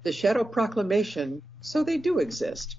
The Shadow Proclamation, so they do exist.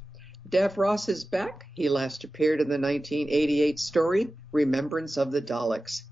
Davros is back. He last appeared in the 1988 story Remembrance of the Daleks.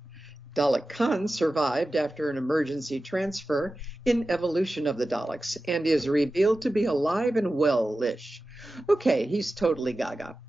Dalek Caan survived after an emergency transfer in Evolution of the Daleks and is revealed to be alive and well-ish. Okay, he's totally gaga.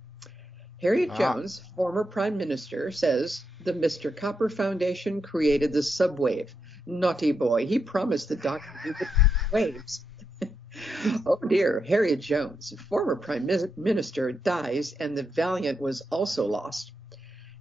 Harriet Ah. Jones, former Prime Minister, says the Mr. Copper Foundation created the subwave. Naughty boy, he promised the doctor he would waves. oh dear, Harriet Jones, former Prime Minister, dies and the Valiant was also lost.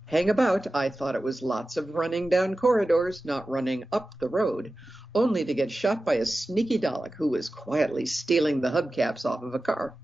Hang about, I thought it was lots of running down corridors, not running up the road, only to get shot by a sneaky Dalek who was quietly stealing the hubcaps off of a car.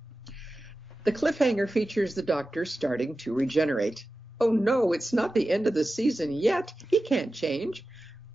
The cliffhanger features the Doctor starting to regenerate. Oh no, it's not the end of the season yet. He can't change.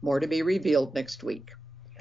More to be revealed next week.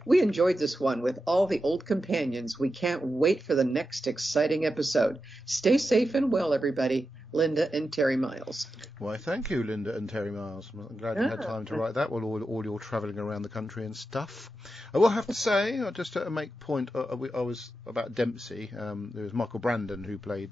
We enjoyed this one with all the old companions. We can't wait for the next exciting episode. Stay safe and well, everybody. Linda and Terry Miles. Why, thank you, Linda and Terry Miles. I'm glad you had time to write that while all, all you're travelling around the country and stuff. I will have to say, just to make point, uh, I was about Dempsey. Um, there was Michael Brandon who played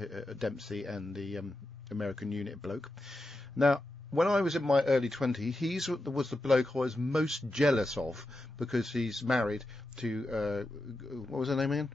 uh, uh, Dempsey and the um, American unit bloke. Now, when I was in my early 20s, he was the bloke I was most jealous of because he's married to, uh, what was her name again?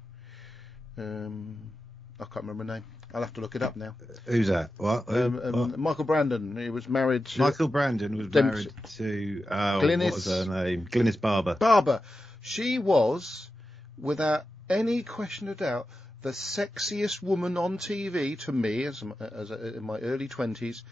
Um, I can't remember her name. I'll have to look it up now. Who's that? What? Who? Um, um, What? Michael Brandon. He was married to Michael Brandon was Dempsey. married to oh, Glynis- what was her name? Glynis Barber. Barber. She was, without any question of doubt, the sexiest woman on TV to me as, as in my early twenties,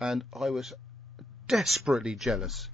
and I was desperately jealous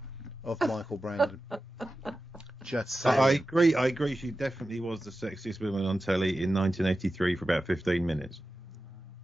of Michael Brandon. Just saying. I agree. I agree. She definitely was the sexiest woman on telly in 1983 for about 15 minutes.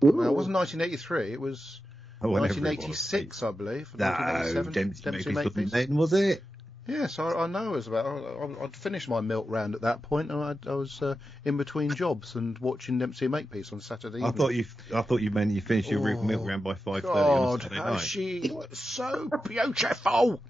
Well, it wasn't 1983. It was Or whenever it was. 1986, I believe. No, 1987. Dempsey, Dempsey Makepeace wasn't then, was it? Yes, I, I know it was about. I, I'd finished my milk round at that point, and I, I was uh, in between jobs and watching Dempsey Makepeace on Saturday. Evening. I thought you. I thought you meant you finished your Oh, milk round by 5:30 on Saturday night. she was so beautiful.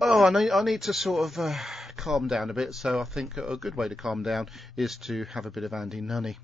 Oh, I need, I need to sort of uh, calm down a bit. So I think a good way to calm down is to have a bit of Andy Nunny.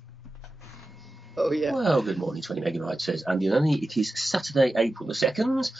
Oh, yeah. Well, good morning, 20 megabytes, says Andy. It is Saturday, April the 2nd.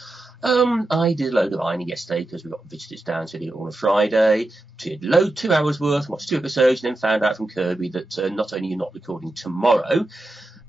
Um, I did a load of ironing yesterday because we got visitors down, so did it on a Friday. Did load two hours worth, watched two episodes, and then found out from Kirby that uh, not only you're not recording tomorrow,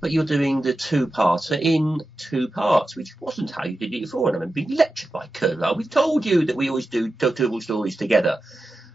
but you're doing the two-parter in two parts, which wasn't how you did it before. And I'm being lectured by Kirby. We've told you that we always do two stories together.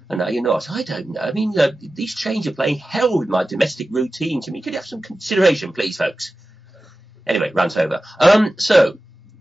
And now you're not. I don't know. I mean, uh, these changes are playing hell with my domestic routines. I mean, could you have some consideration, please, folks? Anyway, rant over. Um, so,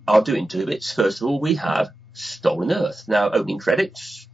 I'll do it in two bits. First of all, we have Stolen Earth. Now, opening credits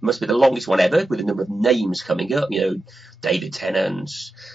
must be the longest one ever, with a number of names coming up. You know, David Tennant,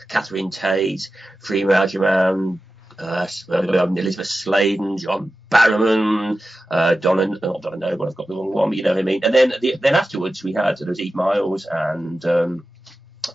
Catherine Tate, Freema Agyeman, uh, Elizabeth Sladen, John Barrowman, uh, Donna, not Donna No, but I've got the wrong one, but you know what I mean. And then the, then afterwards we had there was Eve Miles and um,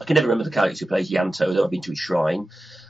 I can never remember the character who plays Ianto, though I've been to his shrine.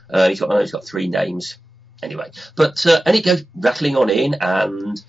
Uh, he's got I know he's got three names. Anyway, but uh, and it goes rattling on in, and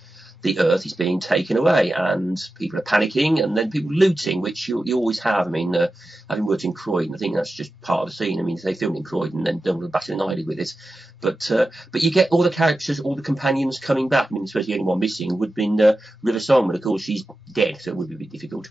the Earth is being taken away, and people are panicking, and then people looting, which you, you always have. I mean, uh, having worked in Croydon, I think that's just part of the scene. I mean, they filmed in Croydon, and then don't bat an eyelid with it. But uh, but you get all the characters, all the companions coming back. I mean, suppose the only one missing would have been uh, River Song, but of course she's dead, so it would be a bit difficult.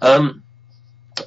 Um,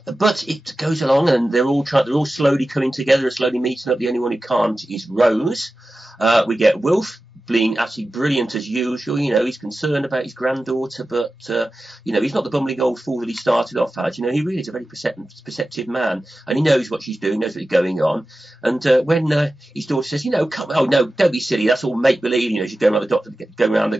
but it goes along, and they're all. They're all slowly coming together, slowly meeting up. The only one who can't is Rose. Uh, we get Wilf being absolutely brilliant as usual. You know, he's concerned about his granddaughter, but uh, you know, he's not the bumbling old fool that he started off as. You know, he really is a very percep- perceptive man, and he knows what she's doing, knows what's going on. And uh, when uh, his daughter says, "You know, come, oh no, don't be silly, that's all make believe," you know, she's going around the doctor, going around the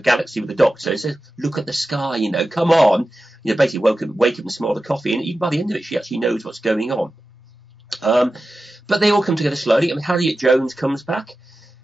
galaxy with the doctor. He says, "Look at the sky, you know, come on." You know, basically wake up, wake up and smell the coffee, and even by the end of it, she actually knows what's going on. Um, but they all come together slowly. I mean, Harriet Jones comes back.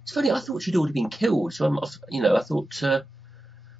It's funny. I thought she'd already been killed, so I'm, you know, I thought, uh,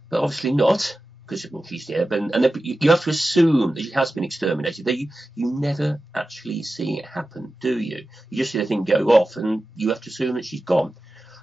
but obviously not because well, she's there. But and then, you, you have to assume that she has been exterminated. You you never actually see it happen, do you? You just see the thing go off, and you have to assume that she's gone.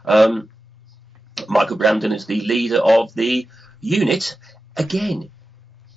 Um, Michael Brandon is the leader of the unit. Again,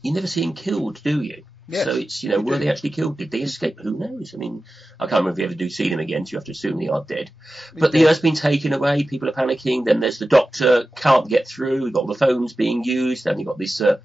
you never see him killed, do you? Yes, so it's you know were they actually killed? Did they escape? Who knows? I mean, I can't remember if you ever do see them again, so you have to assume they are dead. But the Earth's been taken away. People are panicking. Then there's the Doctor can't get through. We've got all the phones being used. Then you've got this uh,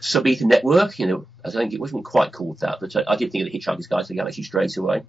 sub ether network. You know, I think it wasn't quite called that, but I, I did think of the Hitchhiker's Guide to the Galaxy straight away.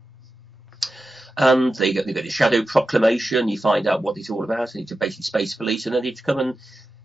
And they get, they get the Shadow Proclamation. You find out what it's all about. And it's basically space police, and then they come and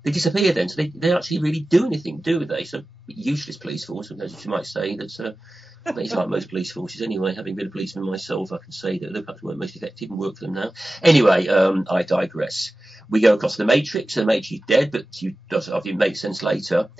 they disappear. Then, so they they don't actually really do anything, do they? So useless police force, as you might say. That's uh, it's like most police forces anyway. Having been a policeman myself, I can say that they perhaps weren't most effective and work for them now. Anyway, um, I digress. We go across the Matrix. The Matrix is dead, but you, does obviously make sense later.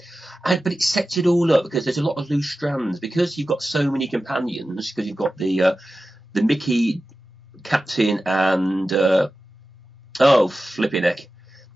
And, but it sets it all up because there's a lot of loose strands because you've got so many companions because you've got the uh, the Mickey captain and uh, oh flipping heck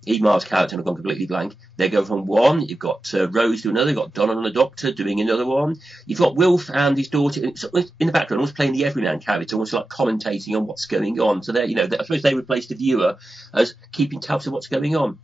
Emar's character, I've gone completely blank. They go from one. You've got uh, Rose doing another. You've got Donna and the Doctor doing another one. You've got Wilf and his daughter in, the background, almost playing the everyman character, almost like commentating on what's going on. So they, you know, I suppose they replaced the viewer as keeping tabs of what's going on.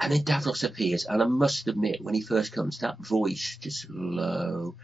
And then Davros appears, and I must admit, when he first comes, that voice just low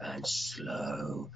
and slow,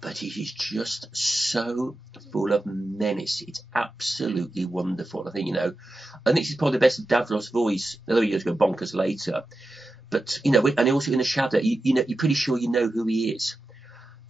but it is just so full of menace. It's absolutely wonderful. I think, you know, I think this is probably the best Davros voice, although he go bonkers later. But, you know, and also in the shadow, you, you know, you're pretty sure you know who he is.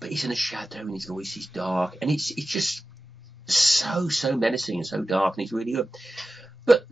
But he's in a shadow and his voice is dark, and it's, it's just so, so menacing and so dark, and he's really good. But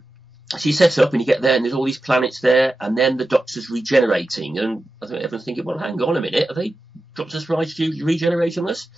so you set up and you get there and there's all these planets there and then the doctor's regenerating and I think everyone's thinking, well, hang on a minute, are they Doctor's right to regenerate on this?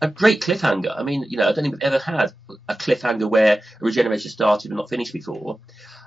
A great cliffhanger. I mean, you know, I don't think we've ever had a cliffhanger where a regeneration started and not finished before.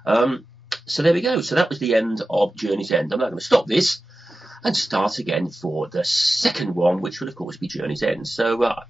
Um, so there we go. So that was the end of Journey's End. I'm now going to stop this and start again for the second one, which will of course be Journey's End. So uh,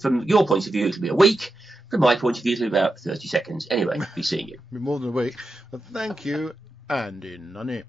from your point of view, it'll be a week. From my point of view, it'll be about 30 seconds. Anyway, be seeing you. More than a week. Thank you, Andy Nunny.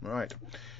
right.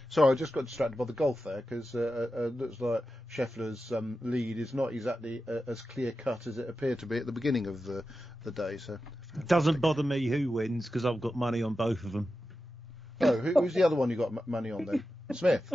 Sorry, I just got distracted by the golf there because uh, uh, looks like Scheffler's um, lead is not exactly uh, as clear cut as it appeared to be at the beginning of the, the day. So it Doesn't bother me who wins because I've got money on both of them. Oh, who, who's the other one you got m- money on then? Smith.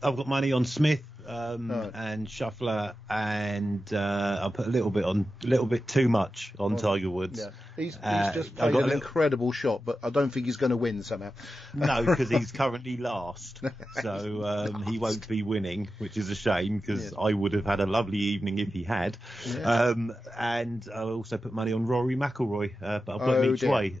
I've got money on Smith um, Right. and Scheffler, and uh, I put a little bit on, a little bit too much on Tiger Woods. Yeah, he's, he's Uh, just played an little- incredible shot, but I don't think he's going to win somehow. No, because he's currently last, so um, he won't be winning, which is a shame because I would have had a lovely evening if he had. Um, and I also put money on Rory McIlroy, uh, but I've got Oh, him each dear. way,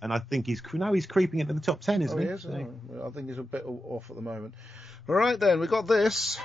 and I think he's no, he's creeping into the top ten, isn't Oh, he? is? So- I think he's a bit off at the moment. All right then, we got this.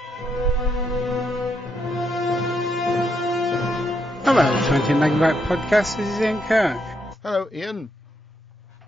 Hello, 20 Megabyte Podcast. This is Ian Kirk. Hello, Ian.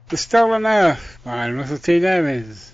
The Stolen Earth by Russell T Davies.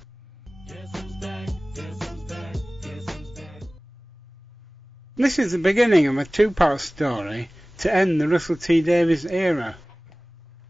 This is the beginning of a two-part story to end the Russell T Davies era.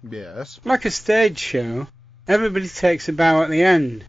Yes. Like a stage show, everybody takes a bow at the end,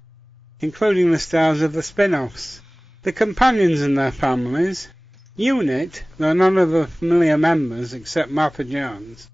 including the stars of the spin-offs, the companions and their families, Unit, though none of the familiar members except Martha Jones,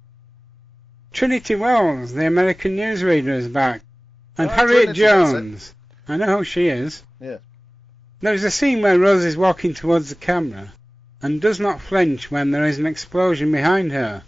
Trinity Wells, the American newsreader, is back, and Ah, Harriet Trinity. Jones. I know who she is. Yeah. There is a scene where Rose is walking towards the camera and does not flinch when there is an explosion behind her.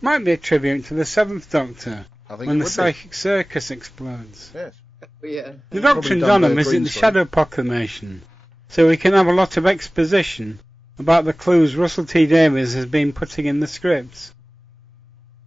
Might be a tribute to the Seventh Doctor when the psychic circus explodes. Yes. Yeah. The Probably Doctor and done by Donna a visit the. Shadow Proclamation, so we can have a lot of exposition about the clues Russell T Davies has been putting in the scripts.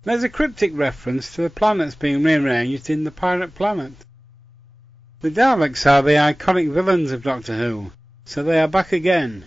There's a cryptic reference to the planets being rearranged in the Pirate Planet. The Daleks are the iconic villains of Doctor Who, so they are back again,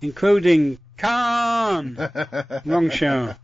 including Caan. Wrong show.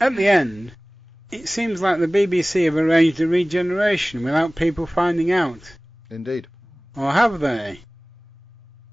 At the end, it seems like the BBC have arranged a regeneration without people finding out. Indeed. Or have they?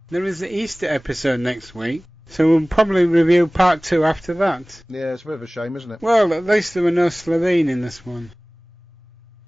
There is the Easter episode next week, so we'll probably review part two after that. Yeah, it's a bit of a shame, isn't it? Well, at least there were no Slitheen in this one.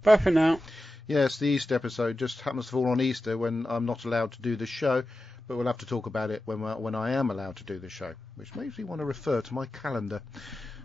Bye for now. Yes, the Easter episode just happens to fall on Easter when I'm not allowed to do the show, but we'll have to talk about it when when I am allowed to do the show, which makes me want to refer to my calendar.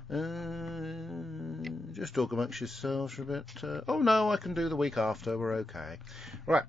Uh, just talk amongst yourselves for a bit. Uh, oh no, I can do the week after. We're okay. Right,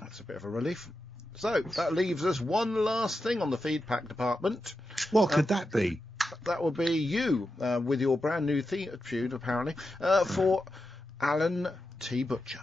that's a bit of a relief. So that leaves us one last thing on the feedback department. What could that be? That would be you uh, with your brand new theme tune, apparently, uh, for Alan T. Butcher.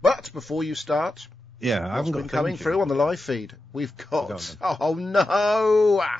But before you start, Yeah, I haven't been coming through on the live feed? We've got. Oh no!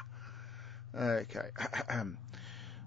Okay.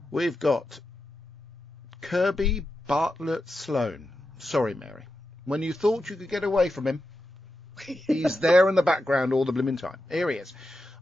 We've got Kirby Bartlett Sloan. Sorry, Mary. When you thought you could get away from him, he's there in the background all the blooming time. Here he is.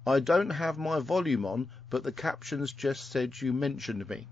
I don't have my volume on, but the captions just said you mentioned me.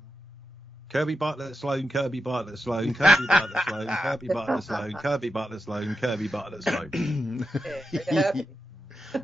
Kirby Bartlett Sloan, Kirby Bartlett Sloan, Kirby Bartlett Sloan, Kirby Bartlett Sloan, Kirby Bartlett Sloan, Kirby Bartlett Sloan. It happened.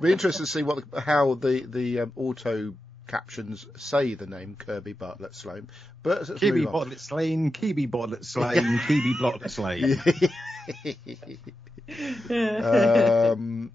Be interested to see what the, how the the um, auto captions say the name Kirby Bartlett Sloan. But let's Kiwi move on. Bartlett Slain, Kirby Bartlett Slain, Kirby Bartlett Slain. um,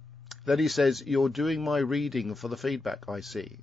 then he says, "You're doing my reading for the feedback. I see.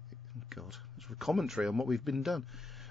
God, it's a commentary on what we've been done.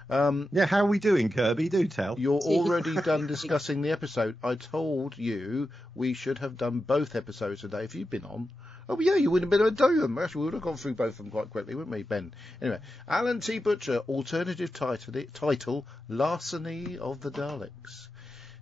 Um, Yeah, how are we doing, Kirby? Do tell. you're already done discussing the episode. I told you we should have done both episodes today. If you've been on, oh yeah, you wouldn't have been able to do them. Actually, we would have gone through both of them quite quickly, wouldn't we, Ben? Anyway, Alan T. Butcher, alternative title, title Larceny of the Daleks.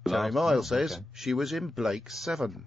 Terry Miles says okay. she was in Blake Seven.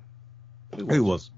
Who was?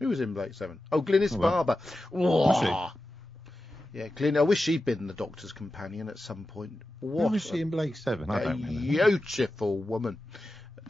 Who was in Blake Seven? Oh, Glynis Oh, well. Barber. Was she? Yeah, Glyn. I wish she'd been the Doctor's companion at some point. What Who was she in Blake Seven? I a don't remember. beautiful woman.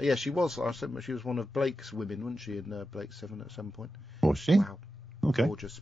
Yeah, she was. I said she was one of Blake's women, wasn't she, in uh, Blake Seven at some point? Was she? Wow, Okay. gorgeous.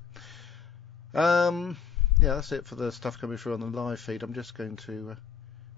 Um, yeah, that's it for the stuff coming through on the live feed. I'm just going to uh,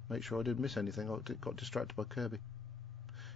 make sure I didn't miss anything. I got- got distracted by Kirby.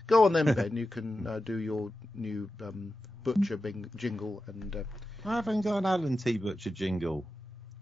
Go on then, Ben. You can uh, do your new um, butcher bing- jingle and. Uh, I haven't got an Alan T. Butcher jingle.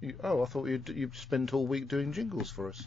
you, oh, I thought you'd you'd spent all week doing jingles for us.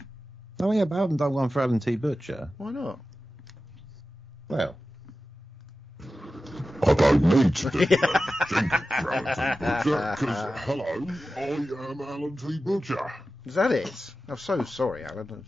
Oh yeah, but I haven't done one for Alan T. Butcher. Why not? Well, I don't need to do a jingle for Alan T. Butcher, because, hello, I am Alan T. Butcher. Is that it? I'm so sorry, Alan.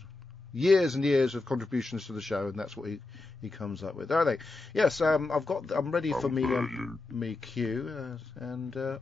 Years and years of contributions to the show, and that's what he, he comes up with. Are they? Yes, um, I've got. I'm ready for How me um, me cue, uh, and uh,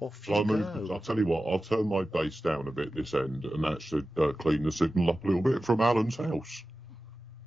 off I you move? go. I'll tell you what, I'll turn my bass down a bit this end, and that should uh, clean the signal up a little bit from Alan's house.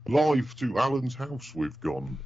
Live to Alan's house we've gone.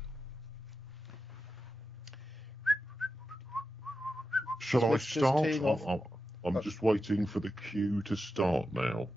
Shall I start? I'm. I'm, just waiting for the cue to start now.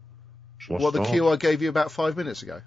Shall I What the start? cue I gave you about five minutes ago?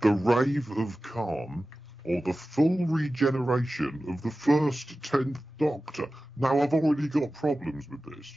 The Rave of Calm, or the full regeneration of the first Tenth Doctor. Now, I've already got problems with this.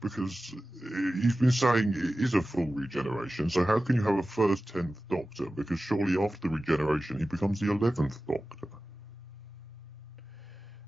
Because uh, he's been saying it is a full regeneration, so how can you have a first Tenth Doctor? Because surely after regeneration he becomes the Eleventh Doctor.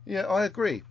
Yeah, I agree.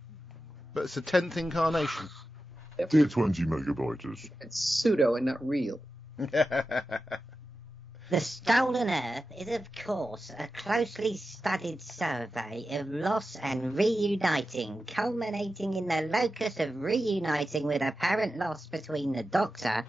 But it's a tenth incarnation. Dear 20 megabytes. It's pseudo and not real. The Stolen Earth is, of course, a closely studied survey of loss and reuniting, culminating in the locus of reuniting with apparent loss between the Doctor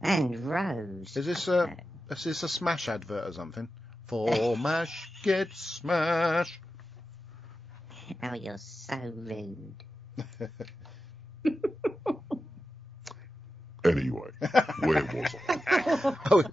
and Rose. Is this a is this a smash advert or something? For mash get smash. Oh, you're so rude. Anyway, where was I? Oh, it,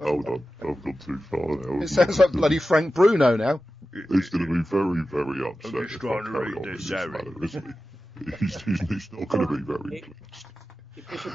Hold on, I've gone too far now. it sounds like bloody Frank Bruno now. He's going to be very, very upset. I'm just if trying I to carry read on this, in Harry. manner, isn't he? He's, he's, he's not going to be very pleased. Bishop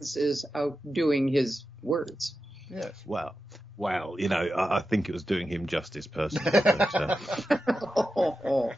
is outdoing his words. Yes. well, well, you know, I, I think it was doing him justice personally. but, uh,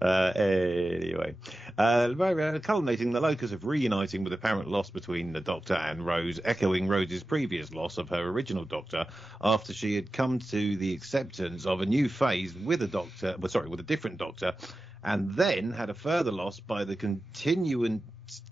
Uh, anyway, uh, culminating the locus of reuniting with apparent loss between the Doctor and Rose, echoing Rose's previous loss of her original Doctor after she had come to the acceptance of a new phase with a Doctor, well, sorry, with a different Doctor, and then had a further loss by the continuing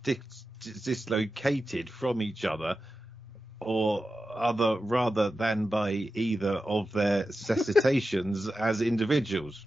dis- dislocated from each other, or other rather than by either of their cessitations as individuals.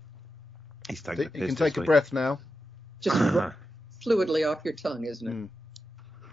He's taking You can take a week. breath now. Just fluidly off your tongue, isn't it? Mm.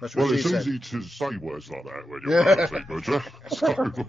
That's what Well, she it's said. easy to say words like that when you're a teenager. So,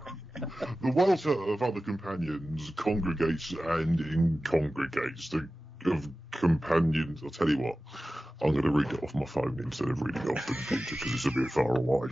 the welter of other companions congregates and incongregates. The of companions, I'll tell you what, I'm going to read it off my phone instead of reading it off the computer because it's a bit far away.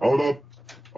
Hold on,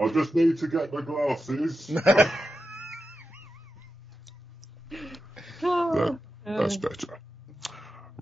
I just need to get my glasses. That's better.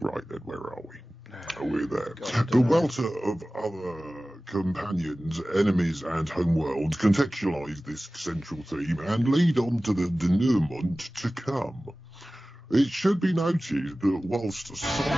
Right then, where are we? Oh, we're there. The uh, welter of other companions, enemies, and homeworlds contextualise this central theme and lead on to the denouement to come. It should be noted that whilst some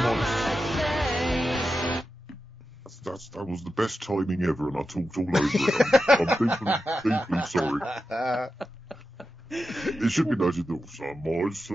that's, that's, that was the best timing ever, and I talked all over it. I'm, I'm deeply, deeply sorry. It should be noted that some might say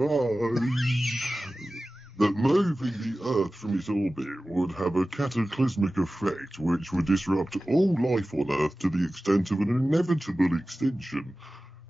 that moving the Earth from its orbit would have a cataclysmic effect which would disrupt all life on Earth to the extent of an inevitable extinction.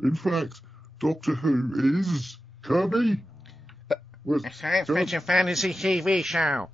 In fact, Doctor Who is Kirby. Was A science fiction fantasy TV show.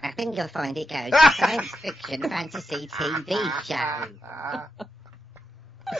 I think you'll find it goes a science fiction fantasy TV show.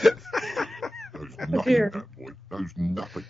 knows nothing, Dear. that boy. Knows nothing.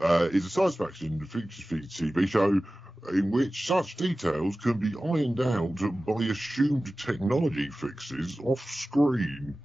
Uh, it's a science fiction feature TV show in which such details can be ironed out by assumed technology fixes off screen.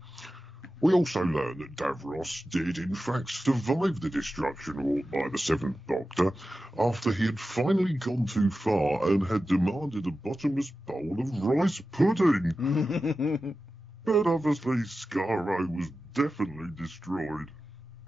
We also learn that Davros did in fact survive the destruction wrought by the Seventh Doctor after he had finally gone too far and had demanded a bottomless bowl of rice pudding. But obviously Skaro was definitely destroyed.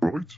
Right?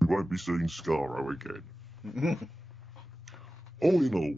We won't be seeing Skaro again. all in all,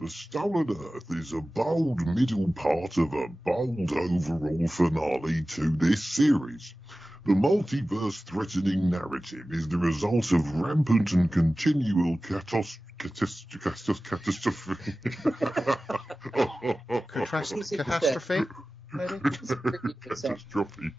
The Stolen Earth is a bold middle part of a bold overall finale to this series. The multiverse threatening narrative is the result of rampant and continual catos- catas- catas- catastrophe. Catastrophe? Catastrophe? Catastrophe.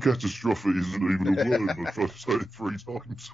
Catastrophe isn't even a word, I've tried to say it three times.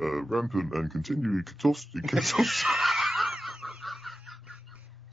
Uh, rampant and continuing catastrophe. catastrophe.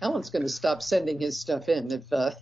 Alan's going to stop sending his stuff in if. Uh,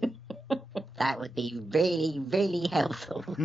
That would be really, really helpful.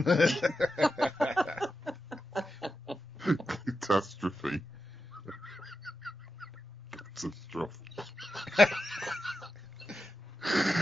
catastrophe. Catastrophe.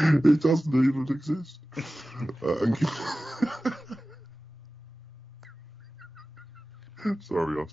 it doesn't even exist. Uh, Sorry, I,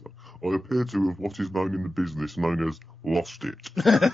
I appear to have what is known in the business known as lost it.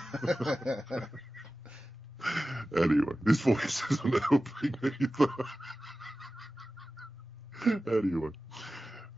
anyway, this voice isn't helping either. anyway,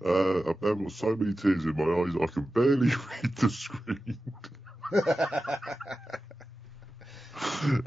uh, I've now got so many tears in my eyes I can barely read the screen.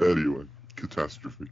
anyway, catastrophe.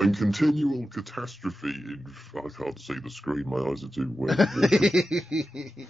And continual catastrophe in. I can't see the screen, my eyes are too wet.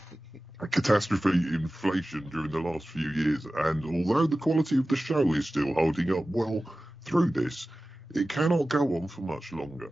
catastrophe inflation during the last few years, and although the quality of the show is still holding up well through this, it cannot go on for much longer.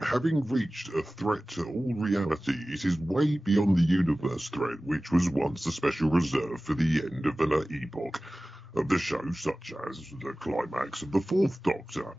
Having reached a threat to all reality, it is way beyond the universe threat, which was once a special reserve for the end of an epoch of the show, such as the climax of the Fourth Doctor.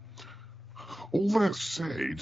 All that said,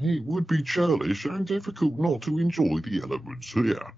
it would be churlish and difficult not to enjoy the elements here.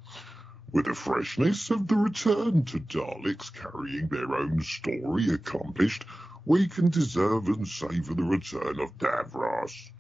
With the freshness of the return to Daleks carrying their own story accomplished, we can deserve and savour the return of Davros.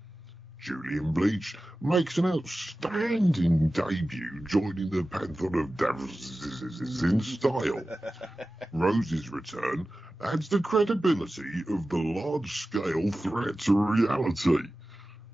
Julian Bleach makes an outstanding debut, joining the pantheon of Davros in style. Rose's return adds the credibility of the large-scale threat to reality.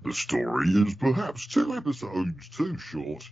The story is perhaps two episodes too short,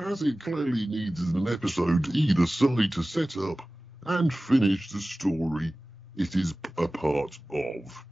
as it clearly needs an episode either side to set up and finish the story it is a part of.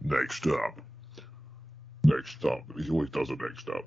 Next up. Next up. He always does a next up.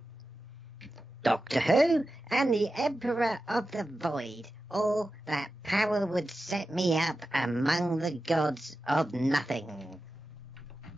Doctor Who and the Emperor of the Void, All that power would set me up among the gods of nothing.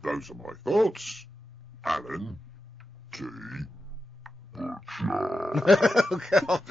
Those are my thoughts. Alan T. oh, God,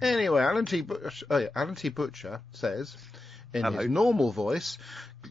Anyway, Alan T. Butcher, oh yeah, Alan T. Butcher says, in Hello. his normal voice,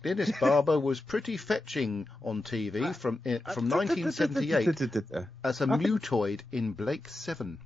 Dennis Barber was pretty fetching on TV from eh, from 1978 as a mutoid in Blake Seven.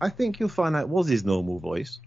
I think you'll find that was his normal voice.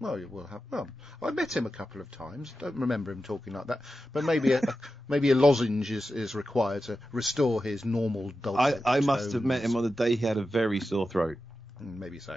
Well, you will have. Well, I met him a couple of times. Don't remember him talking like that. But maybe a, maybe a lozenge is, is required to restore his normal I, dulcet I must have met him on the day he had a very sore throat. Mm, Maybe so.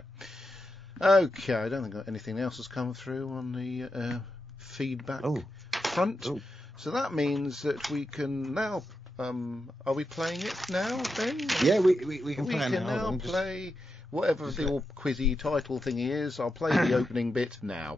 Okay, I don't think anything else has come through on the uh, feedback Oh. front. Oh. So that means that we can now. Um, are we playing it now, Ben? Yeah, we, we, we can we play can it now. I'm just- play whatever just the let- quizzy title thingy is. I'll play the opening bit now.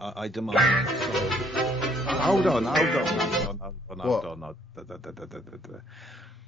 I, I demand. Hold on, hold on, hold on, hold on, hold on.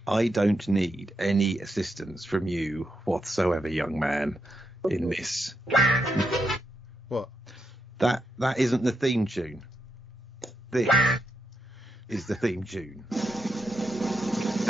I don't need any assistance from you whatsoever, young man. in this. What? That that isn't the theme tune. This is the theme tune.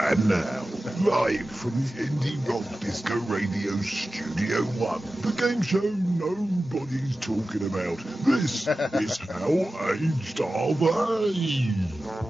And now, live from the Indie Rock Disco Radio Studio 1, the game show nobody's talking about. This is How Aged Are They?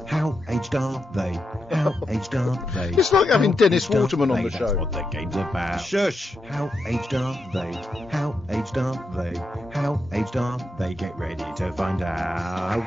How aged are they? How aged are they? It's like having How Dennis Waterman on they? the That's show. what the game's about. Shush! How aged are they? How aged are they? How aged are they? Get ready to find out.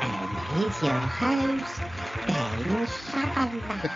And with your host, Ben Sutherland.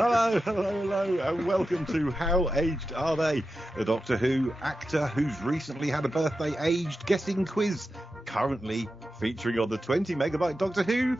Hello, hello, hello, and welcome to How Aged Are They? The Doctor Who actor who's recently had a birthday aged guessing quiz, currently featuring on the 20 megabyte Doctor Who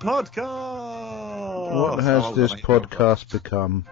podcast. What has Oh, this podcast become?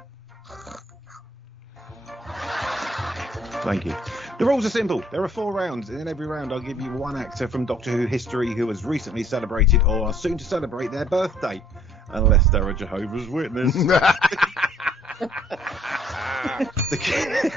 Thank you. The rules are simple. There are four rounds, and in every round I'll give you one actor from Doctor Who history who has recently celebrated or are soon to celebrate their birthday, unless they're a Jehovah's Witness. Ah. the,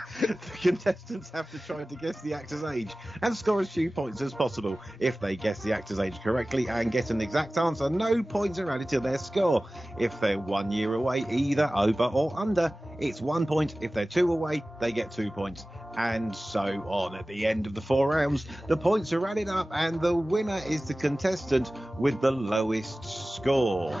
the contestants have to try to guess the actor's age and score as few points as possible. If they guess the actor's age correctly and get an exact answer, no points are added to their score. If they're one year away, either over or under, it's one point. If they're two away, they get two points. And so on. At the end of the four rounds, the points are added up, and the winner is the contestant with the lowest score.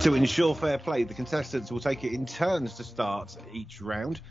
To ensure fair play, the contestants will take it in turns to start each round,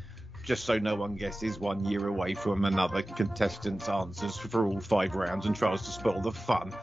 just so no one guesses one year away from another contestant's answers for all five rounds and tries to spoil the fun.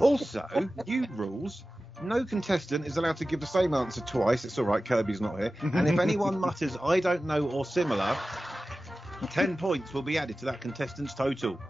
Also, new rules. No contestant is allowed to give the same answer twice. It's all right, Kirby's not here. And if anyone mutters, I don't know, or similar, 10 points will be added to that contestant's total.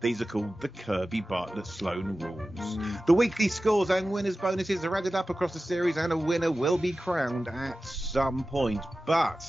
These are called the Kirby Bartlett Sloan rules. Mm. The weekly scores and winners' bonuses are added up across the series, and a winner will be crowned at some point. But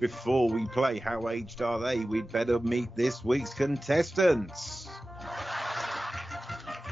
before we play How Aged Are They, we'd better meet this week's contestants.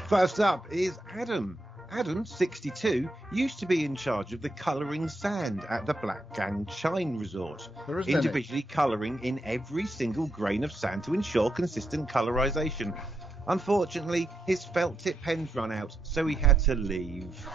First up is Adam. Adam, 62, used to be in charge of the colouring sand at the Blackgang Chine Resort, individually colouring in every single grain of sand to ensure consistent colourisation. Unfortunately, his felt tip pens run out, so he had to leave.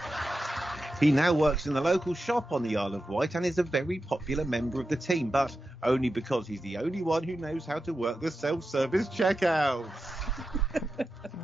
He now works in the local shop on the Isle of Wight and is a very popular member of the team, but only because he's the only one who knows how to work the self-service checkouts.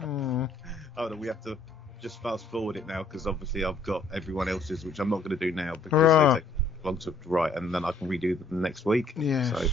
Hmm. Oh no, we have to just fast forward it now because obviously I've got everyone else's, which I'm not going to do now because Hurrah. they take long to write, and then I can redo them next week. Yes. So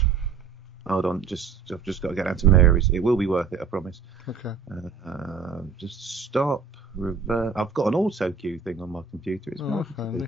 hold on, just I've just got to get down to Mary's. It will be worth it, I promise. Okay. Uh, uh, just stop, revert. I've got an auto cue thing on my computer. It's Oh, handy.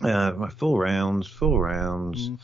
Uh, my four rounds, four rounds. Mm.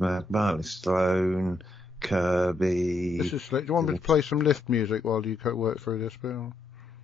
Uh, Barley Sloan, Kirby. This is slick. Do you want me to play some lift music while you work through this, Bill?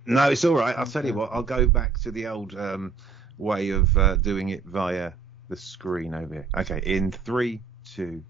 No, it's all right. I'll tell you what. I'll go back to the old um, way of uh, doing it via the screen over here. Okay, in three, two.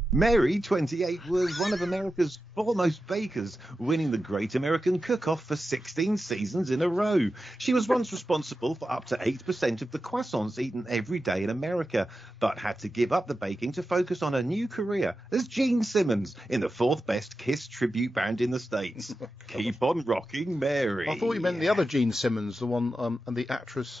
Mary, 28, was one of America's foremost bakers, winning the Great American Cook-Off for 16 seasons in a row. She was once responsible for up to 8% of the croissants eaten every day in America, but had to give up the baking to focus on a new career as Gene Simmons in the fourth best Kiss tribute band in the States. Keep on rocking, Mary. I thought you meant the other Gene Simmons, the one, um, and the actress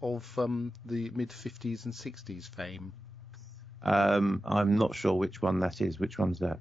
of um, the mid 50s and 60s fame. Um, I'm not sure which one that is. Which one's that?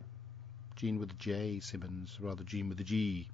Gene with a J Simmons, rather Gene with a G.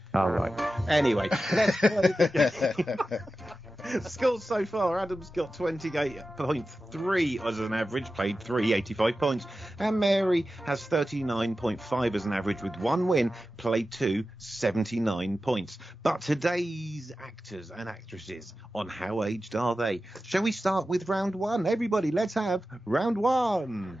Oh, right. Anyway, let's play the game. Scores so far Adam's got 28.3 as an average, played 385 points, and Mary has 39.5 as an average with one win, played two, 79 points. But today's actors and actresses, on how aged are they? Shall we start with round one? Everybody, let's have round one.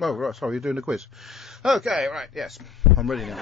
Oh, right, sorry, you're doing the quiz. Okay, right, yes. I'm ready now.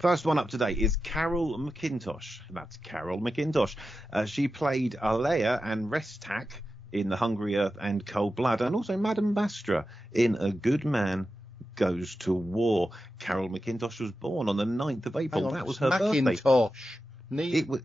First one up today is Carol McIntosh. That's Carol McIntosh. Uh, she played Alaya and Restac in The Hungry Earth and Cold Blood, and also Madame Vastra in A Good Man Goes to War. Carol McIntosh was born on the 9th of April. on, that was her birthday. Macintosh. Need It was,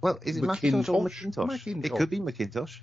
well, is it Macintosh or Macintosh? McIntosh? It could be McIntosh.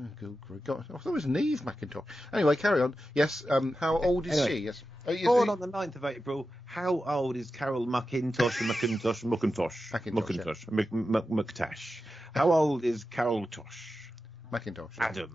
Oh, good, good God. I thought it was Neve McIntosh. Anyway, carry on. Yes, um, how old is Anyway. she? Yes. Oh, you- Born on the 9th of April, how old is Carol McIntosh, McIntosh, McIntosh, McIntosh, McIntosh, Mc- Mc- McTash? How old is Carol Tosh? McIntosh. Adam.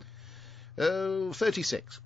Oh, 36.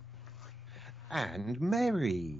And Mary.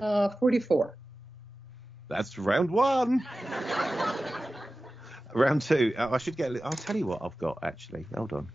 Uh, 44. That's round one. round two. Uh, I should get. I'll tell you what I've got actually. Hold on.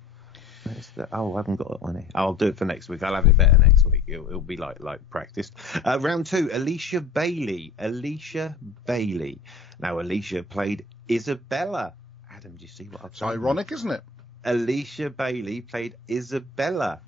The- oh, I haven't got it on here. I'll do it for next week. I'll have it better next week. It'll, it'll be like like practiced. Uh, round two. Alicia Bailey. Alicia Bailey. Now Alicia played Isabella. Adam, do you see what I've It's ironic, isn't it? Alicia Bailey played Isabella.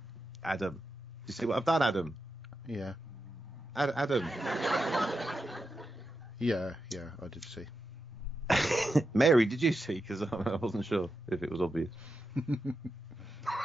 Adam, do you see what I've done, Adam? Yeah. Ad- Adam. Yeah, yeah, I did see. Mary, did you see? Because I wasn't sure if it was obvious.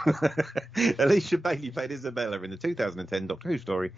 Alicia Bailey played Isabella in the 2010 Doctor Who story,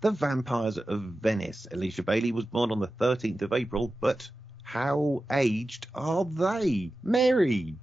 The Vampires of Venice. Alicia Bailey was born on the 13th of April, but how aged are they? Mary,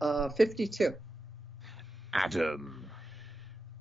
Uh, 52. Adam.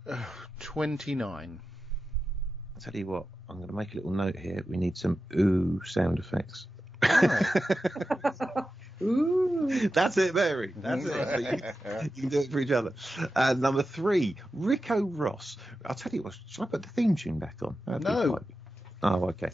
29. I'll tell you what, I'm going to make a little note here. We need some ooh sound effects. Ooh. That's it, Mary. That's it. So you, you can do it for each other. Uh, number three, Ricco Ross. I'll tell you what. Shall I put the theme tune back on? That'd No. Oh, okay.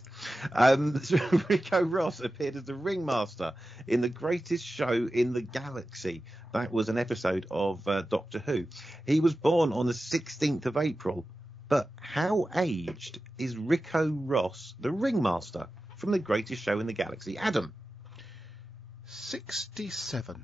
Um, Ricco Ross appeared as the ringmaster in the greatest show in the galaxy. That was an episode of uh, Doctor Who. He was born on the 16th of April. But how aged is Ricco Ross, the ringmaster from the greatest show in the galaxy? Adam 67.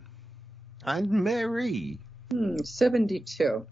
and Mary. Hmm, 72.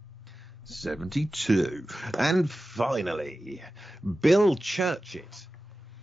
72. And finally, Bill Churchett.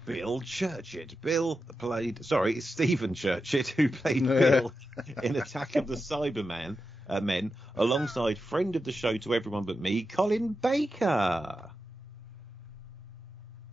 Bill Churchett. Bill played, sorry, Stephen Churchett, who played Bill in Attack of the Cyberman uh, Men, alongside friend of the show to everyone but me, Colin Baker.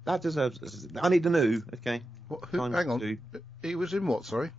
That deserves. I need a new. Okay. What, who, hang on. to- He was in what, sorry?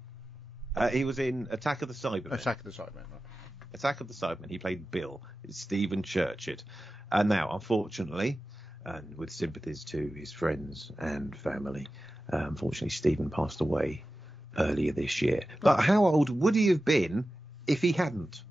Uh, he was in Attack of the Cybermen. Attack of the Cybermen. Attack of the Cybermen. He played Bill. It's Stephen Churchett. And now, unfortunately, and with sympathies to his friends and family, uh, unfortunately, Stephen passed away earlier this year. But how old would he have been if he hadn't?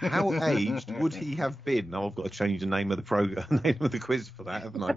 How aged would he have been? Now I've got to change the name of the program, name of the quiz for that, haven't I?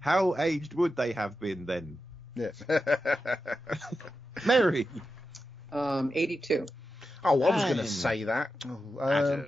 How aged would they have been then? Yes. Mary. Um, 82. oh, I was going to say that. Oh, um,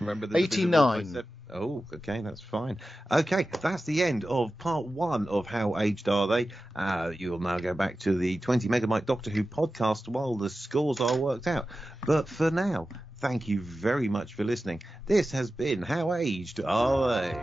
Remember the 89. divisible by seven- Oh, okay, that's fine. Okay, that's the end of part one of How Aged Are They? Uh, you'll now go back to the 20 Megabyte Doctor Who podcast while the scores are worked out. But for now, thank you very much for listening. This has been How Aged Are They?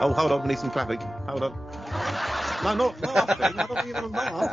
Oh, hold on, we need some clapping. Hold on. No, not laughing. I don't even laugh.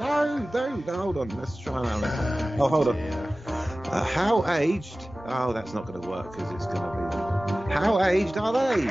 No, don't. Hold on. Let's try that. Oh, hold on. Uh, how aged? Oh, that's not going to work because it's going to be. How aged are they?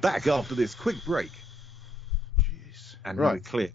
Back after this quick break, Jeez. and Right. clear.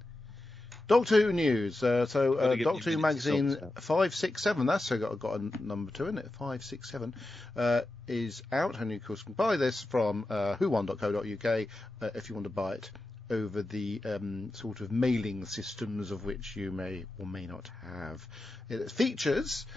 Doctor Who news. Uh, so uh, Doctor Who minutes to sort magazine five six seven. That's got, got a number two isn't it? Five six seven uh, is out, and you of course can buy this from uh, who1.co.uk uh, if you want to buy it over the um, sort of mailing systems of which you may or may not have. It features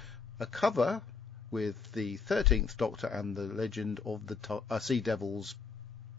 a cover with the thirteenth Doctor and the Legend of the to- uh, Sea Devils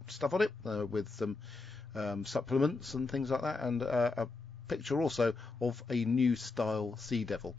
stuff on it, uh, with some um, supplements and things like that, and uh, a picture also of a new style Sea Devil,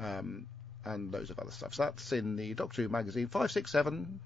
um, and loads of other stuff. So that's in the Doctor Who magazine 567.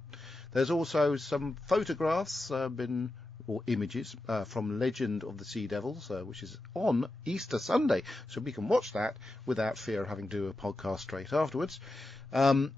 There's also some photographs uh, been or images uh, from Legend of the Sea Devils, uh, which is on Easter Sunday, so we can watch that without fear of having to do a podcast straight afterwards. Um,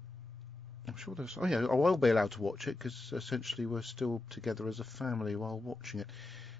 I'm sure there's. Oh yeah, I will be allowed to watch it because essentially we're still together as a family while watching it.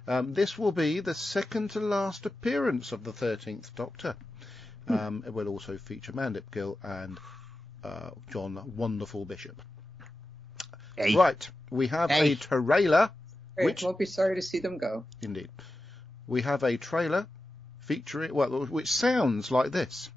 Um, this will be the second to last appearance of the 13th Doctor. Um, it will also feature Mandip Gill and uh, John Wonderful Bishop. Hey. Right, we have Hey. a trailer. Great. Which- Won't be sorry to see them go. Indeed. We have a trailer featuring well, which sounds like this.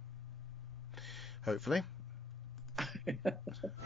Hopefully.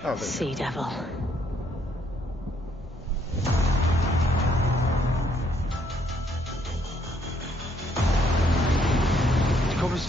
Oh, there go. Sea Devil.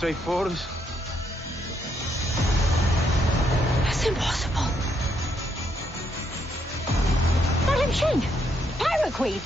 Coming straight for us. That's impossible. Madame Ching! Pirate Queen!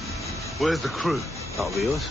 Where's the crew? That'll be us.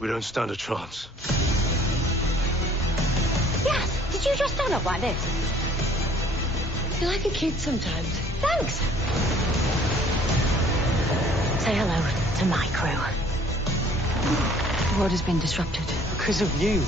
We don't stand a chance. Yes, did you just stand up like this? You're like a kid sometimes. Thanks. Say hello to my crew. The order's been disrupted. Because of you.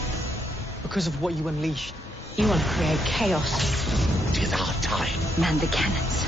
Because of what you unleashed. You want to create chaos. It is our time. Man the cannons.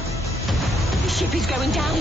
The ship is going down.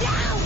Down!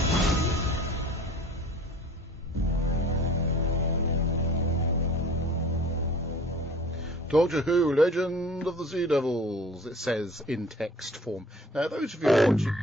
Doctor Who, Legend of the Sea Devils, it says in text form. Now, those of you oh, watching,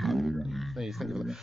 now you think of that.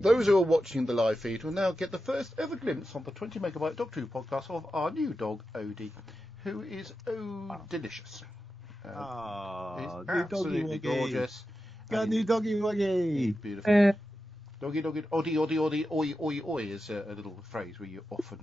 Those who are watching the live feed will now get the first ever glimpse on the 20 megabyte Doctor Who podcast of our new dog, Odie, who is oh delicious. Uh, Ah, he's doggy absolutely gorgeous. Got new doggy woggy. Beautiful. Doggy, doggy, oddy, oddy, oddy, oi, oi, oi is a, a little phrase we often.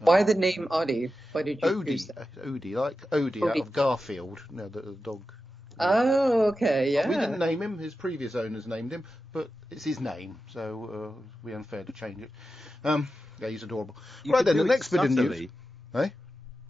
uh, Why the name Oddy? Why did you Odie, choose that? uh, Odie, like Odie, out of Garfield. No, the, the dog. Oh, okay, yeah. We didn't name him. His previous owners named him, but it's his name, so uh, we unfair to change it. Um, yeah, he's adorable. You right then, the it next bit of news. subtly. Eh?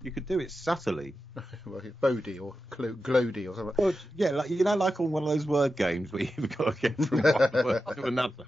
You could do it subtly. well, Bodie or Clo- Glody or something. Well, yeah, like you know, like on one of those word games where you've got to get from one word to another.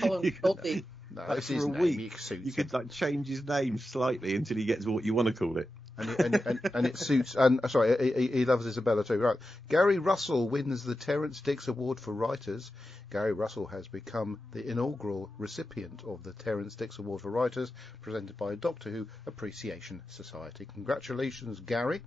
Call him No, Like it's for his a name. week, He You could like change his name slightly until he gets what you want to call it. And, it- and, and, and it suits. And uh, sorry, he, he- loves Isabella too. Right, Gary Russell wins the Terrance Dicks Award for Writers. Gary Russell has become the inaugural recipient of the Terrance Dicks Award for Writers, presented by a Doctor Who Appreciation Society. Congratulations, Gary.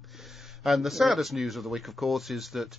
And the saddest news of the week, of course, is that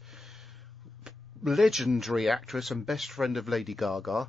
legendary actress and best friend of Lady Gaga,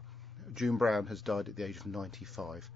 June Brown, has died at the age of 95.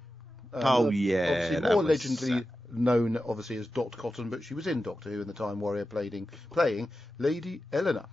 Um, Oh, yeah, obviously more was legendary sad. known obviously as Dot Cotton, but she was in Doctor Who in the Time Warrior playing playing Lady Eleanor,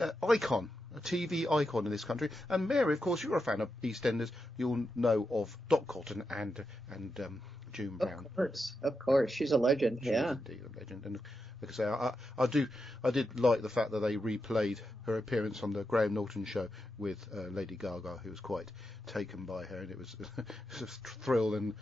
uh, icon, a TV icon in this country. And Mary, of course, you're a fan of EastEnders. You'll know of Dot Cotton and and um, June Brown. Of course, of course. She's a legend, She yeah. indeed a legend. And like I say, I, I, I do, I did like the fact that they replayed her appearance on the Graham Norton show with uh, Lady Gaga, who was quite taken by her, and it was, it was a thrill and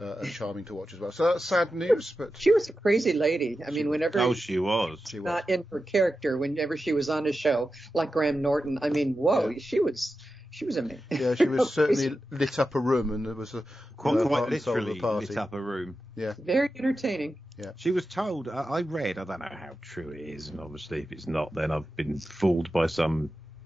uh, charming to watch as well. So that's sad news, but She was a crazy lady. I mean, whenever Oh, she was. she was. not in her character, whenever she was on a show like Graham Norton, I mean, whoa, she was she was amazing. Yeah, she was certainly lit up a room, and there was a Quite, you know, quite heart and soul of the literally party. lit up a room. Yeah, very entertaining. Yeah, She was told, I, I read, I don't know how true it is, and obviously if it's not, then I've been fooled by some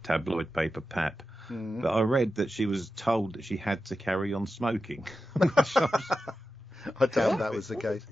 tabloid paper pap. Mm. But I read that she was told that she had to carry on smoking. Which I was- I doubt that was the case.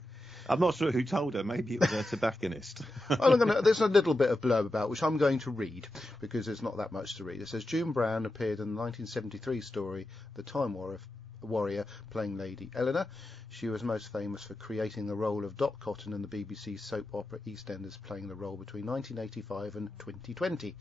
I'm not sure who told her. Maybe it was a tobacconist. Gonna, there's a little bit of blurb about which I'm going to read because there's not that much to read. It says June Brown appeared in the 1973 story The Time Warrior, Warrior playing Lady Eleanor. She was most famous for creating the role of Dot Cotton in the BBC soap opera EastEnders, playing the role between 1985 and 2020.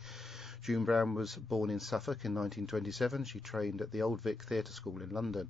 June Brown was born in Suffolk in 1927. She trained at the Old Vic Theatre School in London.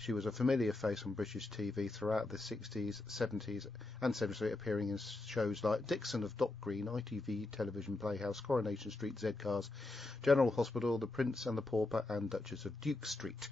She was a familiar face on British TV throughout the 60s, 70s, and 70s, appearing in shows like Dixon of Dock Green, ITV Television Playhouse, Coronation Street, Z Cars, General Hospital, The Prince and the Pauper, and Duchess of Duke Street.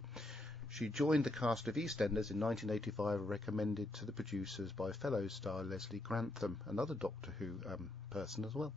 She joined the cast of EastEnders in 1985, recommended to the producers by fellow star Leslie Grantham, another Doctor Who um, person as well.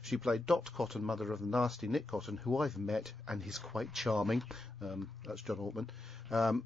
She played Dot Cotton, mother of the nasty Nick Cotton, who I've met and is quite charming. Um, that's John Altman. Um,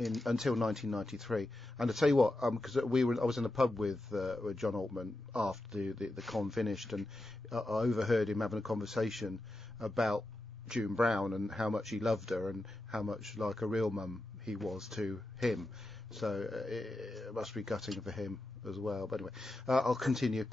in, until 1993, and I tell you what, because we were, I was in a pub with, uh, with John Altman after the, the, the con finished, and I overheard him having a conversation about June Brown and how much he loved her and how much like a real mum he was to him. So uh, it, it must be gutting for him as well. But anyway, uh, I'll continue.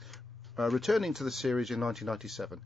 Uh, returning to the series in 1997,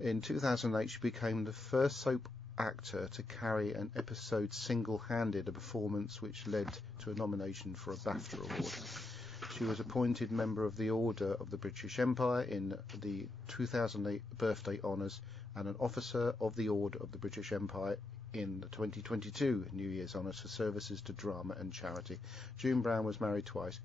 in 2008 she became the first soap actor to carry an episode single-handed, a performance which led to a nomination for a BAFTA award. She was appointed member of the Order of the British Empire in the 2008 birthday honours and an officer of the Order of the British Empire in the 2022 New Year's honours for services to drama and charity. June Brown was married twice.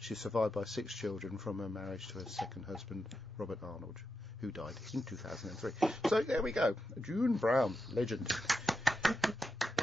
She's survived by six children from her marriage to her second husband, Robert Arnold, who died in 2003. So there we go. June Brown, legend.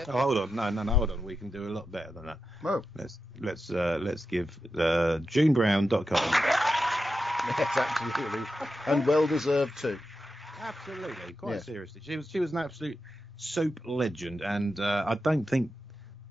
Oh, hold on, no, no, no, hold on. We can do a lot better than that. Oh. Let's let's uh, let's give uh, JuneBrown.com. Yes, absolutely. And well deserved too. Absolutely, quite Yeah. seriously. She was she was an absolute soap legend, and uh, I don't think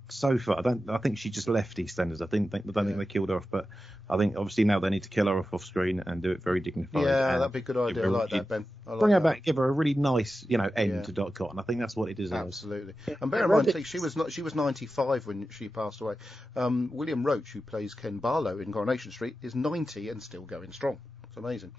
so far. I don't. I think she just left EastEnders. I think, think I don't think they killed her off, but I think obviously now they need to kill her off off screen and do it very dignified. Yeah, that'd be a good idea. I like that, Ben. I like Bring her that. back, give her a really nice, you know, end Yeah. to Dot Cotton. I think that's what it deserves. Absolutely. And bear in mind, see, she was not, she was 95 when she passed away. Um, William Roache, who plays Ken Barlow in Coronation Street, is 90 and still going strong. It's amazing.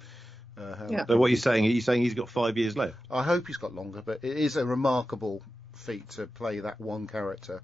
Uh, Yeah. So what are you saying? Are you saying he's got five years left? I hope he's got longer, but it is a remarkable feat to play that one character.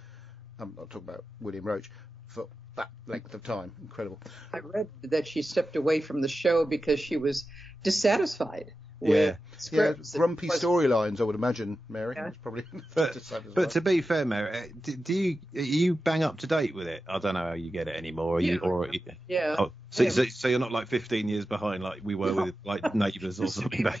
I'm not talking about William Roache for that length of time. Incredible. I read that she stepped away from the show because she was dissatisfied Yeah. Yeah, grumpy storylines, I would imagine, Mary. Yeah. That's probably But, dissatisfied. but to be fair, Mary, uh, do, do you are you bang up to date with it? I don't know how you get it anymore. Are you, Yeah. or Yeah. oh, so, Yeah. so, so you're not like 15 years behind like we were with like neighbours or something back.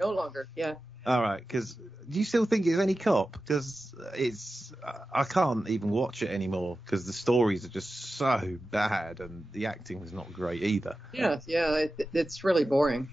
No longer. Yeah. All right, because do you still think it's any cop? Because it's I can't even watch it anymore because the stories are just so bad and the acting is not great either. Yeah. Yeah. It, it's really boring.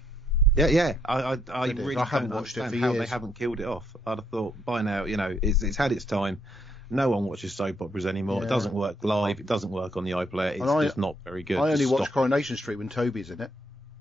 Yeah, yeah. I I, I It is. really I haven't don't watched it understand for how they years. haven't killed it off. I'd have thought by now, you know, it's it's had its time. No one watches soap operas anymore. Yeah. It doesn't work live. It doesn't work on the iPlayer. It's And I- just not very good. I only Just watch stop. Coronation Street when Toby's in it.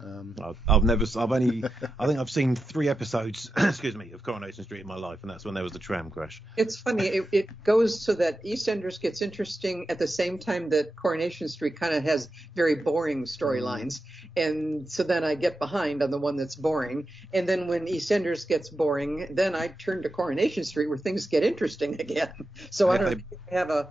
Um, I've, I've never. I've only. I think I've seen three episodes. excuse me, of Coronation Street in my life, and that's when there was the tram crash. It's funny. It, it goes so that EastEnders gets interesting at the same time that Coronation Street kind of has very boring storylines, and so then I get behind on the one that's boring. And then when EastEnders gets boring, then I turn to Coronation Street where things get interesting again. So I don't they- they have a,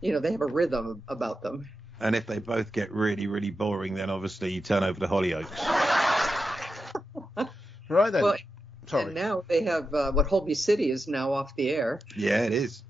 you know, they have a rhythm about them. And if they both get really, really boring, then obviously you turn over to Hollyoaks. right then. Well, Sorry. And now they have uh, what Holby City is now off the air. Yeah, it is.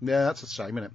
Yeah, that's a shame, isn't it?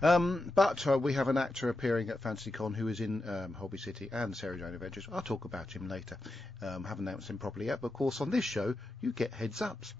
Um, but uh, we have an actor appearing at FanTCCon who is in um, Holby City and Sarah Jane Adventures. I'll talk about him later. Um, haven't announced him properly yet, but of course on this show you get heads ups.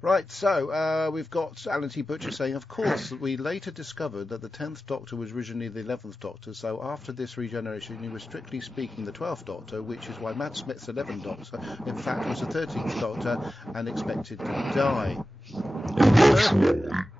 Right, so uh, we've got Alan T. Butcher saying, of course, we later discovered that the 10th Doctor was originally the 11th Doctor, so after this regeneration, he was strictly speaking the 12th Doctor, which is why Matt Smith's 11th Doctor, in fact, was the 13th Doctor and expected to die.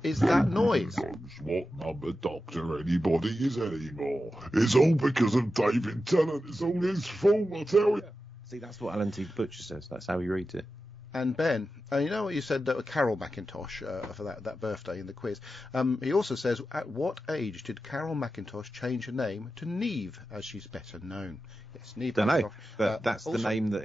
Is that noise? What number doctor anybody is anymore. It's all because of David Tennant. It's all his fault, I tell you. See, that's what Alan T. Butcher says. That's how he reads it. And Ben, uh, you know what you said that Carol McIntosh uh, for that, that birthday in the quiz. Um, he also says, at what age did Carol McIntosh change her name to Neve, as she's better known? Yes, Neve. Don't know, but Uh, that's the name that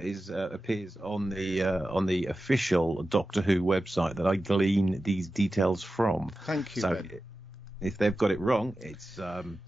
is uh, appears on the uh, on the official Doctor Who website that I glean these details from. Thank you, So Ben. if they've got it wrong, it's. Um,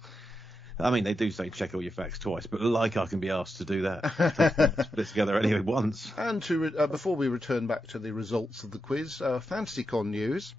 I mean, they do say check all your facts twice, but like I can be asked to do that. Put it together anyway once. And to re- uh, before we return back to the results of the quiz, uh, FanTCCon news.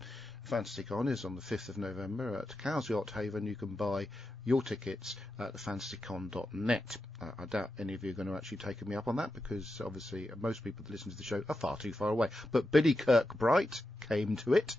FanTCCon is on the 5th of November at Cowes Yacht Haven. You can buy your tickets at fantasycon.net. Uh, I doubt any of you are going to actually take me up on that because obviously most people that listen to the show are far too far away. But Billy Kirkbright came to it.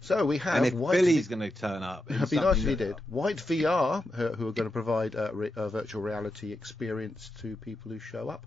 So we have And if White Billy's going to turn up, It'd be nice if he did. White VR, who, who are going to provide a, re, a virtual reality experience to people who show up.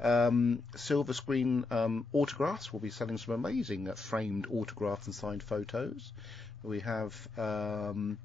Um, silver screen um, autographs. We'll be selling some amazing uh, framed autographs and signed photos. We have um,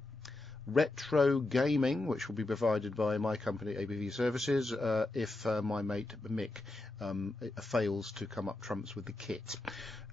retro gaming, which will be provided by my company, ABV Services, uh, if uh, my mate Mick um, fails to come up trumps with the kit.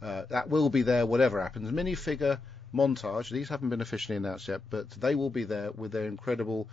Uh, that will be there, whatever happens. Minifigure montage. These haven't been officially announced yet, but they will be there with their incredible.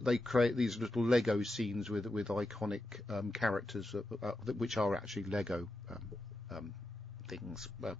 They create these little Lego scenes with with iconic um, characters, uh, uh, which are actually Lego um, um, things. Uh,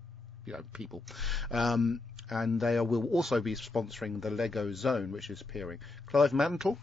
you know people. Um, and they are, will also be sponsoring the Lego Zone, which is appearing. Clive Mantle,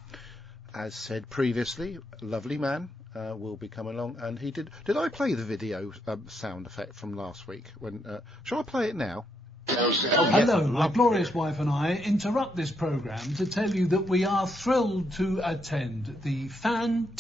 as said previously, lovely man, uh, will be coming along. And he did. Did I play the video um, sound effect from last week? When uh, shall I play it now? Hello, my glorious wife and I interrupt this programme to tell you that we are thrilled to attend the FanTCCon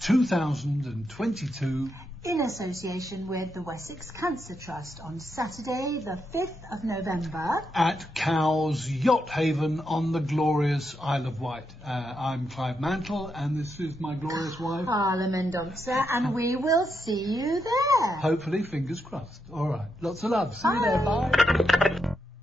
2022 in association with the Wessex Cancer Trust on Saturday, the 5th of November. at Cowes Yacht Haven on the glorious Isle of Wight. Uh, I'm Clive Mantle, and this is my glorious wife. Carla Mendonça, and we will see you there. Hopefully, fingers crossed. All right, lots of love. See you there. Bye.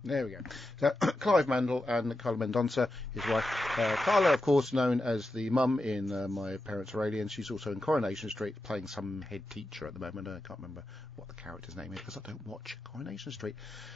There we go. So Clive Mantle and Carla Mendonça, his wife. Uh, Carla, of course, known as the mum in uh, My Parents Are Aliens. She's also in Coronation Street, playing some head teacher at the moment. I can't remember what the character's name is because I don't watch Coronation Street.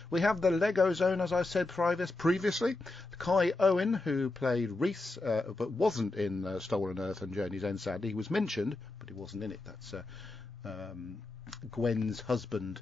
We have the Lego Zone, as I said previous, previously. Kai Owen, who played Rhys, uh, but wasn't in uh, Stolen Earth and Journey's End, sadly. He was mentioned, but he wasn't in it. That's uh, um, Gwen's husband.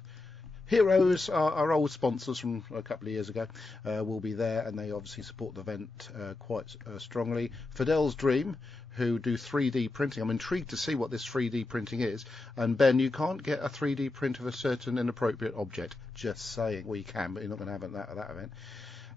Heroes, our, our old sponsors from a couple of years ago, uh, will be there, and they obviously support the event uh, quite uh, strongly. Fidel's Dream, who do 3D printing. I'm intrigued to see what this 3D printing is. And Ben, you can't get a 3D print of a certain inappropriate object. Just saying. Well, you can, but you're not going to have it at that, that event.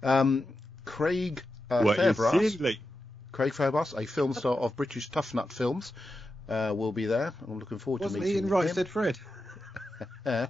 Um, Craig uh, What is Fairbrass. Craig Fairbrass, a film star of British Tough Nut Films, uh, will be there. I'm looking forward Wasn't to meeting he in. Right Said Fred?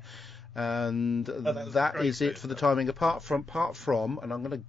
Yeah. and Oh, that was that great is it for the timing. Apart from, apart from, and I'm going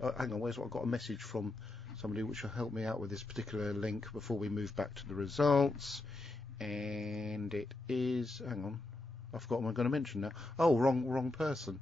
to uh, hang on. Where's what I got a message from somebody which will help me out with this particular link before we move back to the results. And it is. Hang on, I forgot what I'm going to mention now. Oh, wrong, wrong person.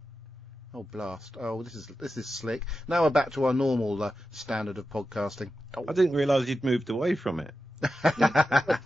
Oh blast! Oh, this is this is slick. Now we're back to our normal uh, standard of podcasting. I didn't realise you'd moved away from it.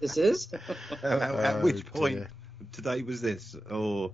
This is. At, at Oh, which point dear. Today was this? Or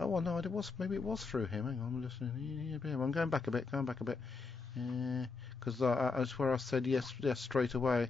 Oh well, no, it was maybe it was through him. Hang on, I'm listening. I'm going back a bit, going back a bit, because I, I swear I said yes, yes straight away.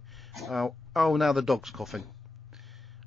Oh, oh, now the dog's coughing.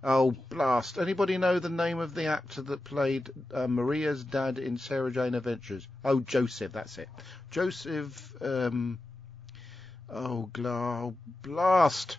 Oh blast! Anybody know the name of the actor that played uh, Maria's dad in Sarah Jane Adventures? Oh, Joseph, that's it. Joseph. Um, oh, gla- blast!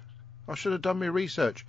I should have done my research.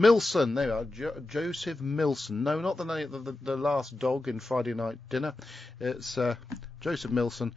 Milson, there you are, jo- Joseph Milson. No, not the name of the, the last dog in Friday Night Dinner. It's uh, Joseph Milson,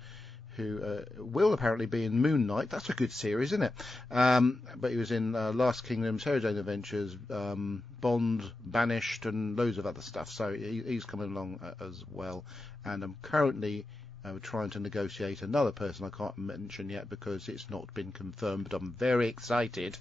who uh, will apparently be in Moon Knight. That's a good series, isn't it? Um, but he was in uh, Last Kingdom, Sarah Jane Adventures, um, Bond, Banished, and loads of other stuff. So he, he's coming along uh, as well. And I'm currently uh, trying to negotiate another person I can't mention yet because it's not been confirmed, but I'm very excited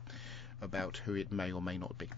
about who it may or may not be.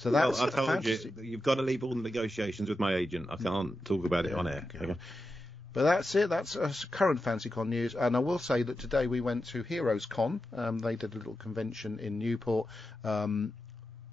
So that's. well, I told fantasy. you you've got to leave all the negotiations with my agent. I can't talk about it on air. Okay. But that's it. That's uh, current FanTCCon news. And I will say that today we went to Heroes Con. Um, they did a little convention in Newport, um,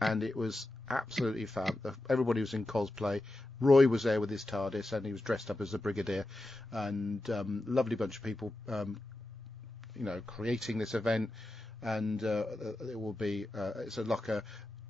and it was absolutely fab. Everybody was in cosplay. Roy was there with his TARDIS, and he was dressed up as a brigadier. And um, lovely bunch of people, um, you know, creating this event. And uh, it will be. Uh, it's a like a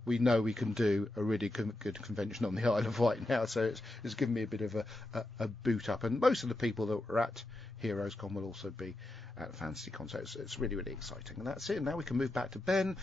we know we can do a really good convention on the Isle of Wight now, so it's, it's given me a bit of a, a, a boot up. And most of the people that were at HeroesCon will also be at FanTCCon, so it's, it's really, really exciting. And that's it. Now we can move back to Ben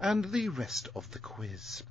and the rest of the quiz.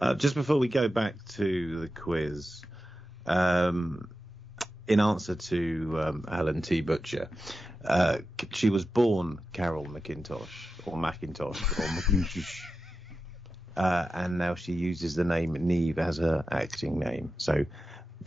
Uh, just before we go back to the quiz, um, in answer to um, Helen T. Butcher, uh, she was born Carol McIntosh or Macintosh or McIntosh. Uh, and now she uses the name Neve as her acting name. So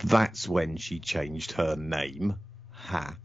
that's when she changed her name. Ha.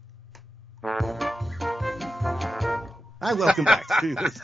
And welcome back to this.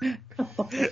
oh, dear.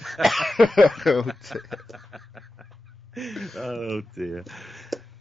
oh dear.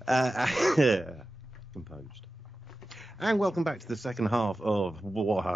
Uh, composed. And welcome back to the second half of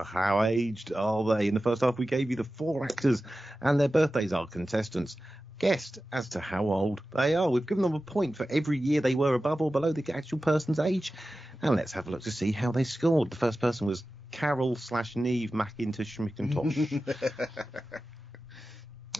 How Aged Are They? In the first half, we gave you the four actors and their birthdays. Our contestants guessed as to how old they are. We've given them a point for every year they were above or below the actual person's age. And let's have a look to see how they scored. The first person was Carol slash Neve McIntosh McIntosh.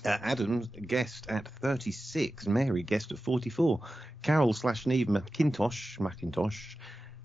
Uh, Adam guessed at 36. Mary guessed at 44. Carol slash Neve McIntosh, McIntosh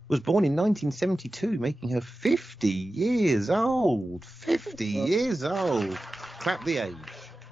was born in 1972, making her 50 years old. 50 years old. Clap the age.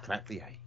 Clap the age.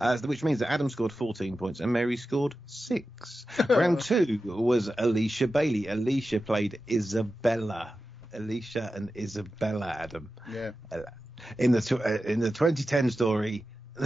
Uh, which means that Adam scored 14 points and Mary scored six. Round two was Alicia Bailey. Alicia played Isabella. Alicia and Isabella, Adam. Yeah. In the tw- uh, in the 2010 story,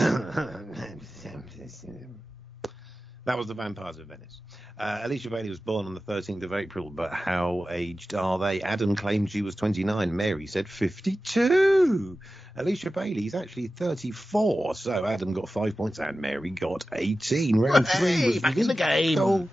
that was the Vampires of Venice. Uh, Alicia Bailey was born on the 13th of April, but how aged are they? Adam claimed she was 29. Mary said 52. Alicia Bailey's actually 34, so Adam got five points and Mary got 18. Round three Hey, was back in the game. Ricco,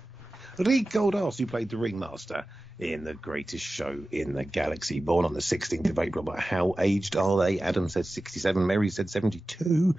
Ricco who played the Ringmaster in the greatest show in the galaxy, born on the 16th of April. But how aged are they? Adam said 67, Mary said 72.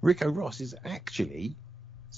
Ricco Ross is actually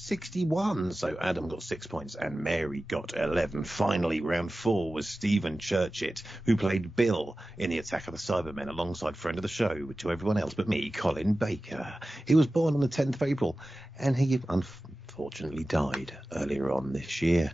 61. So Adam got six points and Mary got 11. Finally, round four was Stephen Churchett, who played Bill in The Attack of the Cybermen alongside friend of the show to everyone else but me, Colin Baker. He was born on the 10th of April and he unfortunately died earlier on this year.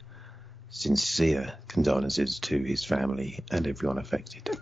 Sincere condolences to his family and everyone affected.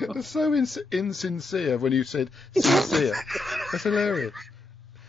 That's so ins- insincere when you said sincere. That's hilarious.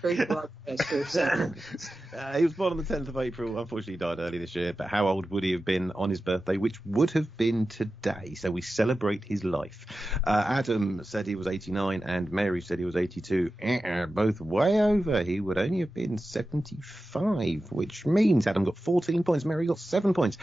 Uh, he was born on the 10th of April. Unfortunately, died early this year. But how old would he have been on his birthday, which would have been today? So we celebrate his life. Uh, Adam said he was 89, and Mary said he was 82. Uh-uh, both way over. He would only have been 75, which means Adam got 14 points. Mary got 7 points.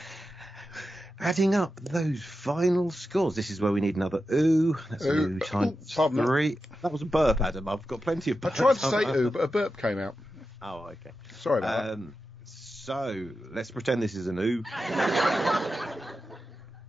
Adding up those final scores, this is where we need another ooh. That's an Ooh. ooh times Pardon that. three. That was a burp, Adam. I've got plenty of Burps. I tried to say ooh, but a burp came out. Oh, okay. Sorry about Um, so let's pretend this is an ooh.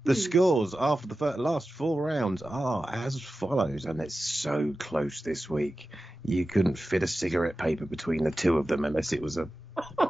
the scores after the fir- last four rounds are as follows, and it's so close this week. You couldn't fit a cigarette paper between the two of them unless it was a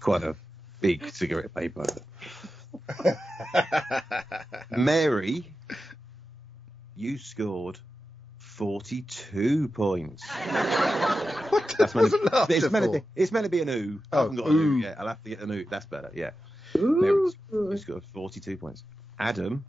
quite a big cigarette paper. Mary, you scored 42 points. what That's meant to, it's, meant to be, it's meant to be an ooh. I Oh, haven't got an ooh. ooh yet. I'll have to get an ooh. That's better. Yeah. Mary's you scored 42 points. Adam,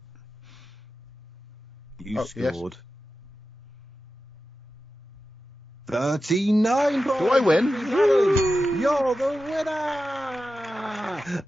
you Oh, yes. scored 39 points. Do I win? Adam, You're the winner.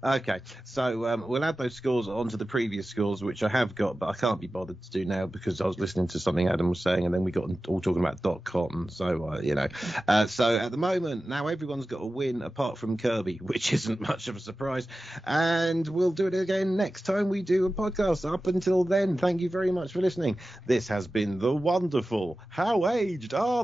Okay, so um, we'll add those scores onto the previous scores, which I have got, but I can't be bothered to do now because I was listening to something Adam was saying, and then we got all talking about dot cotton. So uh, you know, uh, so at the moment now everyone's got a win apart from Kirby, which isn't much of a surprise. And we'll do it again next time we do a podcast. Up until then, thank you very much for listening. This has been the wonderful. How aged are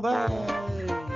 they?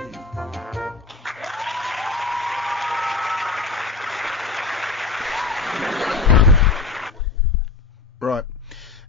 Right.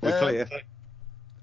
We're Uh, clear.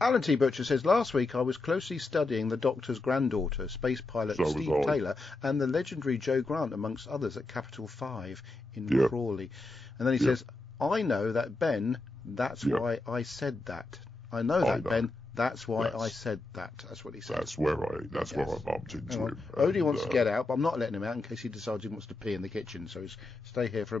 Alan T. Butcher says, Last week I was closely studying the Doctor's granddaughter, space pilot So Steve Taylor, and the legendary Joe Grant, amongst others, at Capital 5 in Yeah. Crawley. And then he Yeah. says, I know that, Ben, that's Yeah. why I said that. I know I that, know. Ben, that's why That's- I said that. That's what he said. That's where I. That's where I bumped into Hang on. him. Odie and, wants to uh, get out, but I'm not letting him out in case he decides he wants to pee in the kitchen. So he's, stay here for a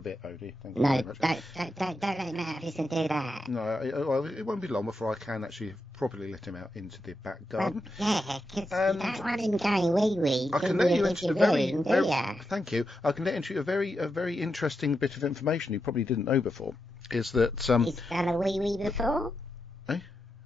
bit, Odie. Thank you No, very much. don't, don't, don't, don't let him out if he's going to do that. No, it, well, it won't be long before I can actually properly let him out into the back Well, garden. yeah, because And- you don't want him going wee-wee I can let you into a very, room, very ya? thank you. I can let into you a very, a very interesting bit of information you probably didn't know before. Is that um He's done a wee-wee before?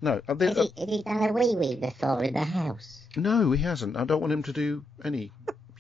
No, uh, Has uh, he, has he done a wee-wee before in the house? no, he hasn't. I don't want him to do any.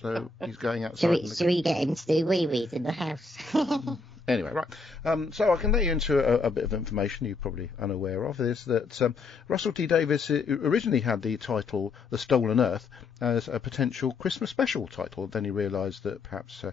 So he's going outside. Should we, should we get him to do wee-wees in the house? Anyway, right. Um, so I can let you into a, a bit of information you're probably unaware of. Is that um, Russell T Davies uh, originally had the title "The Stolen Earth" as a potential Christmas special title. Then he realised that perhaps uh,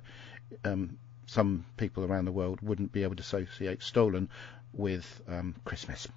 um, some people around the world wouldn't be able to associate "stolen" with um, Christmas.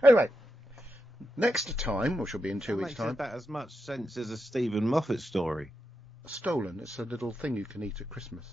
Hey. Anyway, next time, which will be in two That weeks' makes time, about as much sense as a Steven Moffat story. "Stolen." It's a little thing you can eat at Christmas.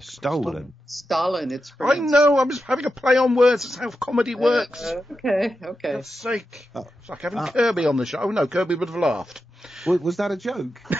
Stolen. Stalin. It's I pronounced. know. I'm just having a play on words. That's how comedy works. Uh, okay, okay. For God's sake. Oh. It's like having Uh, Kirby on the show. Oh no, Kirby would have laughed. Was, was that a joke?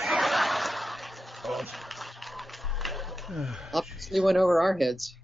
Obviously went over our heads.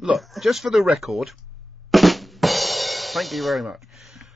Look, just for the record. Thank you very much.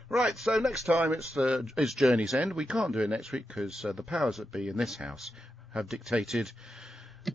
Right, so next time it's the it's Journey's End. We can't do it next week because uh, the powers that be in this house have dictated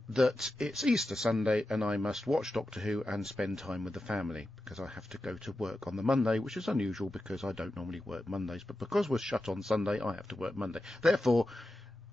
that it's Easter Sunday and I must watch Doctor Who and spend time with the family because I have to go to work on the Monday, which is unusual because I don't normally work Mondays. But because we're shut on Sunday, I have to work Monday. Therefore,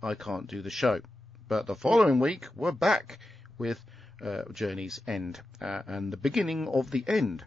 I can't do the show. But the following week, we're back with uh, Journey's End uh, and the beginning of the end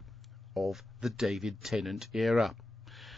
of the David Tennant era.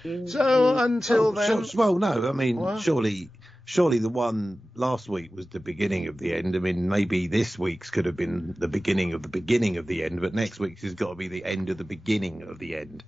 So until Oh, then, sure- well, no, I mean, What? surely, surely the one last week was the beginning of the end. I mean, maybe this week's could have been the beginning of the beginning of the end, but next week's has got to be the end of the beginning of the end.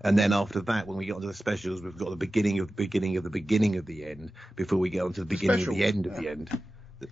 And then after that, when we get onto the specials, we've got the beginning of the beginning of the beginning of the end before we get onto the beginning of the end of the end.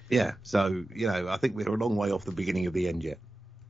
Yeah, so you know, I think we're a long way off the beginning of the end yet.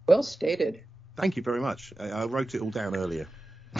Well stated. Thank you very much. I, I wrote it all down earlier,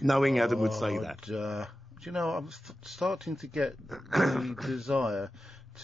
knowing Adam would say that. Uh, do you know, I'm f- starting to get the desire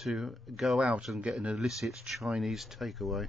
to go out and get an illicit Chinese takeaway.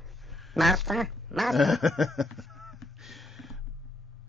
Master, master.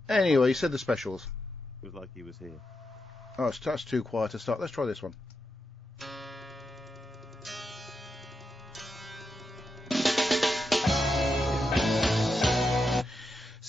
anyway, you said the specials. It was like he was here. Oh, it's, that's too quiet to start. Let's try this one.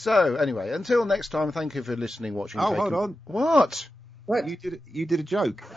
So, anyway, until next time, thank you for listening, watching. Oh, taking- hold on. What? What? You did you did a joke.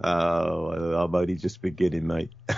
Oh, I'm only just beginning, mate.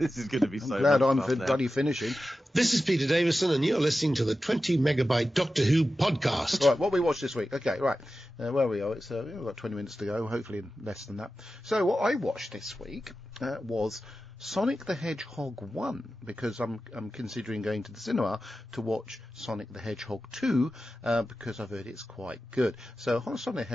this is going to be so. I'm glad much I'm fun fin- bloody finishing. This is Peter Davison, and you're listening to the 20 megabyte Doctor Who podcast. Right, what we watched this week. Okay, right. Uh, where we are, it's uh, we've got 20 minutes to go, hopefully less than that. So, what I watched this week uh, was Sonic the Hedgehog 1, because I'm, I'm considering going to the cinema to watch Sonic the Hedgehog 2, uh, because I've heard it's quite good. So, Sonic the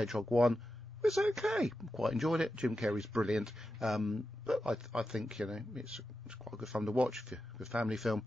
Hedgehog 1 was okay. Quite enjoyed it. Jim Carrey's brilliant. Um, but I, I think, you know, it's, it's quite a good fun to watch for a family film.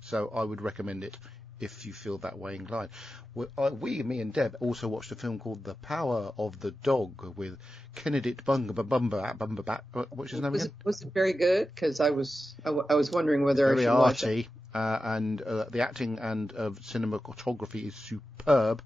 So I would recommend it if you feel that way inclined. We, I, we, me and Deb, also watched a film called The Power of the Dog with Kennedict Bunga Bumba Bumba What's his name Was again? it, was it very good? Because I was I, w- I was wondering whether I Very should watch it. arty, uh, and uh, the acting and uh, cinematography is superb.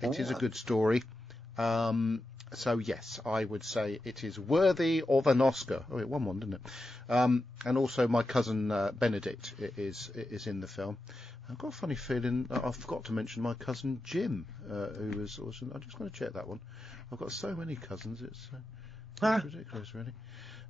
It is a Ah. good story. Um, so yes, I would say it is worthy of an Oscar. Oh, it won one, didn't it? Um, and also, my cousin uh, Benedict is is in the film. I've got a funny feeling I forgot to mention my cousin Jim, uh, who was also. I'm just going to check that one. I've got so many cousins. It's, uh, it's ridiculous, really.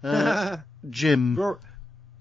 Uh, Jim.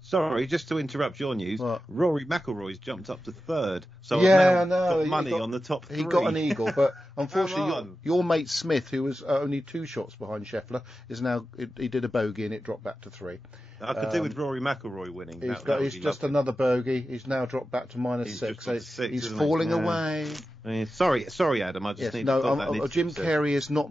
Sorry, just to interrupt your news. What? Rory McIlroy's jumped up to third, so I've yeah, now I know. got he money got- on the top three. He got an eagle, but unfortunately, your, your mate Smith, who was uh, only two shots behind Scheffler, is now he, he did a bogey and it dropped back to three. I could do Um, with Rory McIlroy winning. He's That- got that he's just lovely. another bogey. He's now dropped back to minus He's six. So six, he's isn't he? falling Yeah. away. Yeah, sorry, sorry, Adam. I just Yes, need no, to um, uh, Jim. Carrey is not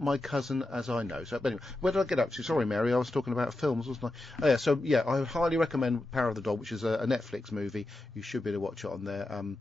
my cousin, as I know. So, but anyway, where did I get up to? Sorry, Mary, I was talking about films, wasn't I? Oh, yeah, so yeah, I highly recommend Power of the Dog, which is a, a Netflix movie. You should be able to watch it on there. Um,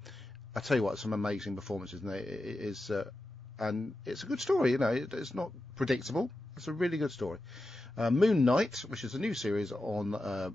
I tell you what, some amazing performances, and it, it is, uh, and it's a good story. You know, it, it's not predictable. It's a really good story. Uh, Moon Knight, which is a new series on uh,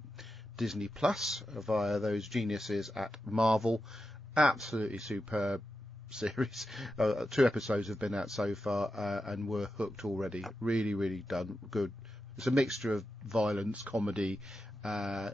Disney Plus via those geniuses at Marvel, absolutely superb series. Uh, two episodes have been out so far, uh, and we're hooked already. Really, really done good. It's a mixture of violence, comedy, uh,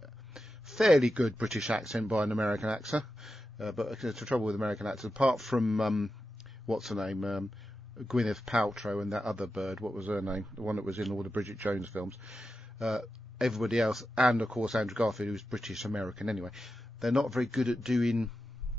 fairly good British accent by an American actor. Uh, but the trouble with American actors, apart from um, what's her name, um, Gwyneth Paltrow and that other bird, what was her name, the one that was in all the Bridget Jones films. Uh, everybody else, and of course Andrew Garfield, who's British American anyway, they're not very good at doing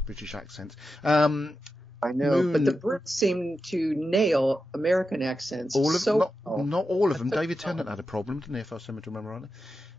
British accents. Um, I know, but the Brits seem to nail American accents all of so not, well. not all of them. David Tennant had a problem, didn't he? If I seem to remember rightly.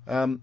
Um,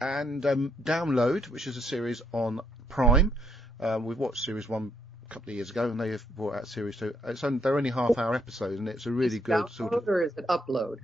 and um, Download, which is a series on Prime. Um, we've watched series one couple of years ago, and they have brought out series two. It's only, they're only half-hour episodes, and it's a really good Download sort of. or is it upload?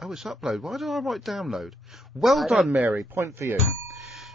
Oh, it's upload. Why did I write download? Well I done, don't- Mary. Point for you.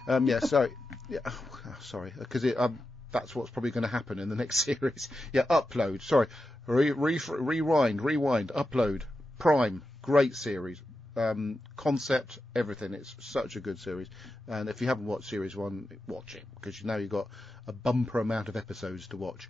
Um, yeah, sorry. Yeah, oh, sorry, because um, that's what's probably going to happen in the next series. Yeah, upload. Sorry, re- re- rewind, rewind, upload. Prime, great series. Um, concept, everything. It's such a good series. And if you haven't watched series one, watch it because now you've got a bumper amount of episodes to watch.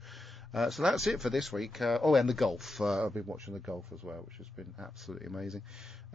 Uh, so that's it for this week. Uh, oh, and the golf. Uh, I've been watching the golf as well, which has been absolutely amazing.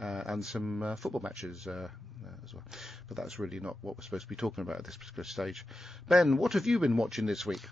Uh, and some uh, football matches uh, uh, as well. But that's really not what we're supposed to be talking about at this particular stage. Ben, what have you been watching this week?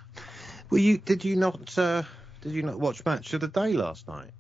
Well, you did you not uh, did you not watch Match of the Day last night?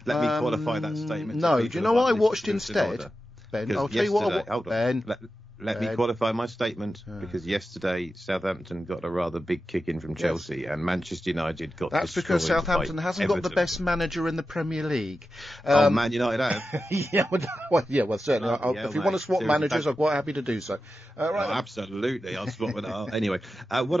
Let me Um, qualify that statement. no, do you know what I watched listening to us in instead? order. Ben, I'll tell you what I yesterday- wa- hold on. Ben, Let, let me qualify my statement because yesterday Southampton got a rather big kick in from. Chelsea and Manchester United got That's because Southampton hasn't got the best manager in the Premier League. Oh, Um, Man United have. yeah, well, yeah, well, certainly. Oh, I'll- yeah, if you mate. want to swap managers, I'm quite happy to do so. Uh, right, Oh, absolutely, I'll swap it out. Anyway, uh, what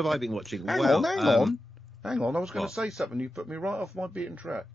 have I been watching? hang well, on, hang um, on, hang on. I was going what? to say something. You put me right off my beaten track.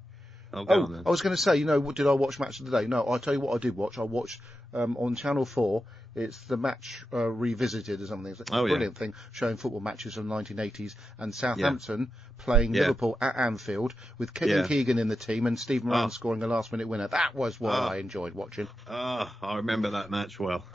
Oh, Oh, on. I was going to say, you know, did I watch Match of the Day? No, I'll tell you what I did watch. I watched um, on Channel 4, it's the Match uh, Revisited or something. It's a Oh, yeah. brilliant thing showing football matches from the 1980s and Southampton playing Yeah. Liverpool at Anfield with Kevin Yeah. Keegan in the team and Steve Moran Oh. scoring a last minute winner. That was what Oh. I enjoyed watching. Ah, I remember that match well.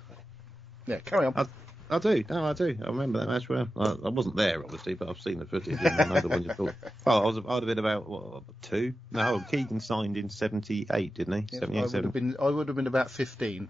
Yeah, carry on. I, I do. No, I do. I remember that match well. I, I wasn't there, obviously, but I've seen the footage. And I know the one you thought. Oh, I was. I'd have been about what, two. No, Keegan signed in '78, didn't he? Yeah, I 78, would have been I would have been about 15.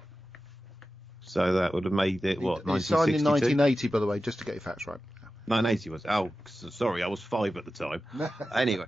So that would have made it what? he signed in 1980, by the way, just to get your facts right. 1980 was. Oh, sorry, I was five at the time. anyway.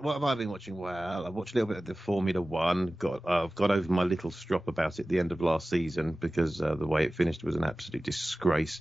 What have I been watching? Well, I've watched a little bit of the Formula One. Got uh, I've got over my little strop about it at the end of last season because uh, the way it finished was an absolute disgrace,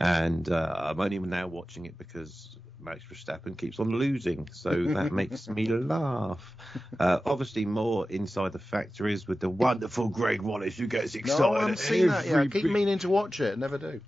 and uh, I'm only now watching it because Max Verstappen keeps on losing, so that makes me laugh. Uh, obviously, more inside the factories with the wonderful Greg Wallace who gets excited. No, I haven't seen that yet. I keep big- meaning to watch it, never do.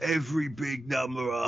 every big number.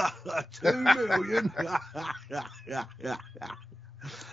Two million.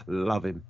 Love him.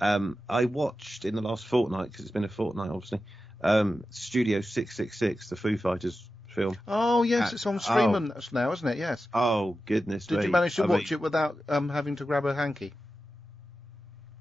Um, I watched in the last fortnight because it's been a fortnight, obviously. Um, Studio Six Six Six, the Foo Fighters film. Oh yes, Uh, it's on oh. streaming now, isn't it? Yes. Oh goodness Did me! you manage to I watch mean, it without um, having to grab a hanky?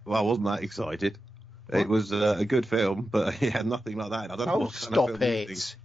Well, I wasn't that excited. What? It was uh, a good film, but it had nothing like that. I don't know Oh, what kind of stop film it.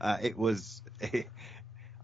Uh, it was.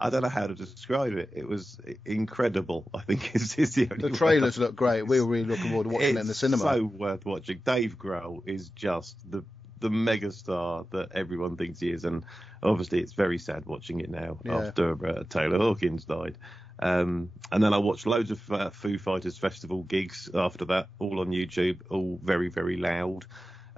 I don't know how to describe it. It was incredible. I think is, is the only The trailers look great. We were really looking forward to watching it in the It's cinema. So worth watching. Dave Grohl is just the the megastar that everyone thinks he is, and obviously it's very sad watching it now Yeah. after uh, Taylor Hawkins died. Um, and then I watched loads of uh, Foo Fighters festival gigs after that, all on YouTube, all very very loud.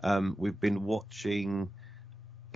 Um, we've been watching.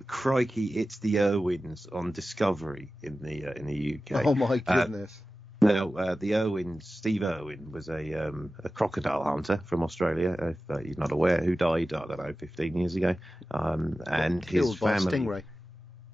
Crikey, it's the Irwins on Discovery in the uh, in the UK. Oh my Uh, goodness. Now, uh, the Irwin, Steve Irwin, was a um, a crocodile hunter from Australia. If uh, you're not aware, who died, I don't know, 15 years ago, um, and his Killed by a family. stingray.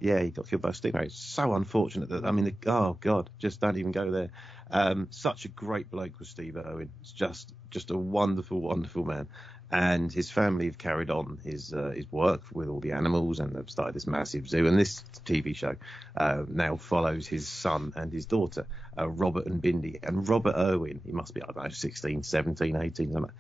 Yeah, he got killed by a stingray. It's so unfortunate that I mean, the, oh god, just don't even go there. Um, such a great bloke was Steve Irwin. It's just just a wonderful, wonderful man. And his family have carried on his uh, his work with all the animals, and they've started this massive zoo. And this TV show uh, now follows his son and his daughter, uh, Robert and Bindi. And Robert Irwin, he must be I don't know, 16, 17, 18, something.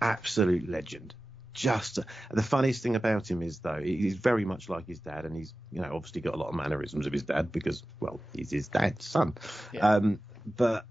Absolute legend just the funniest thing about him is though he's very much like his dad and he's you know obviously got a lot of mannerisms of his dad because well he's his dad's son um, but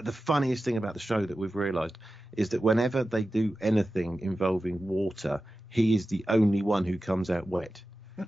the funniest thing about the show that we've realized is that whenever they do anything involving water he is the only one who comes out wet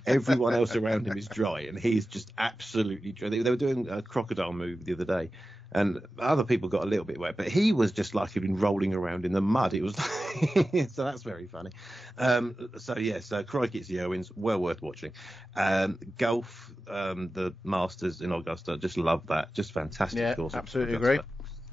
everyone else around him is dry and he's just absolutely dry they, they were doing a crocodile move the other day and other people got a little bit wet, but he was just like he'd been rolling around in the mud. It was so that's very funny. Um, so yes, Crikey, it's the Owens, well worth watching. Um, golf, um, the Masters in Augusta, just love that. Just fantastic Yeah, course. absolutely agree.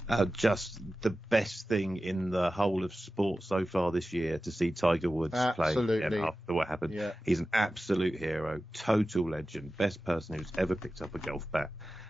Uh, just the best thing in the whole of sport so far this year to see Tiger Woods play Absolutely. again after what happened. Yeah. He's an absolute hero, total legend, best person who's ever picked up a golf bat,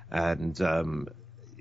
and um,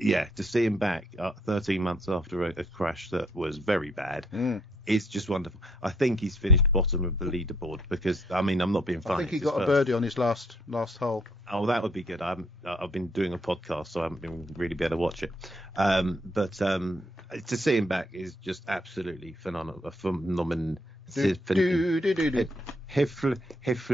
yeah, to see him back uh, 13 months after a, a crash that was very bad Mm. is just wonderful. I think he's finished bottom of the leaderboard because I mean I'm not being funny. I think he got a first- birdie on his last last hole. Oh, that would be good. I I've been doing a podcast, so I haven't been really be able to watch it. Um, but um, to see him back is just absolutely phenomenal. A phenomenon. Do, do, do, do, do.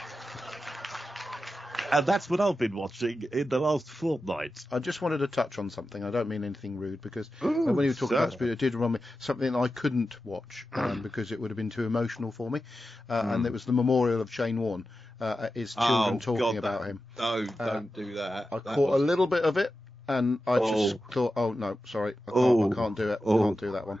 And that's what I've been watching in the last fortnight. I just wanted to touch on something. I don't mean anything rude because uh, Ooh, when you were talking about. Spirit, it did remind me something I couldn't watch um, because it would have been too emotional for me. Uh, And Mm. it was the memorial of Shane Warne. Uh, his children Oh, talking God, about that- him. No, Uh, don't do that. I That caught was- a little bit of it, and I just Oh. thought, oh no, sorry, I can't, Oh. I can't do it. I Oh. can't do that one.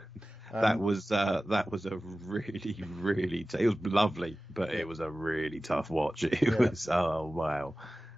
That Um, was uh, that was a really really t- it was lovely, but it was a really tough watch. It Yeah. was oh wow,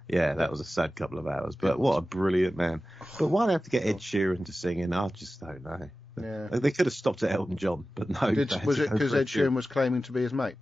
yeah, that was a sad couple of hours. But what a brilliant man! But why they have to get Ed Sheeran to sing in? I just don't know. Yeah. They could have stopped at Elton John, but no. Did, was it because Ed Sheeran was claiming to be his mate?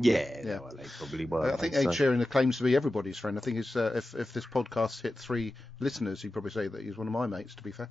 Yeah, Yeah. they probably were. I think so- Ed Sheeran claims to be everybody's friend. I think uh, if if this podcast hit three listeners, he'd probably say that he's one of my mates. To be fair.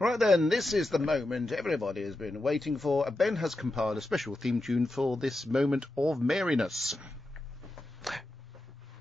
Right then, this is the moment everybody has been waiting for. Uh, ben has compiled a special theme tune for this moment of merriness.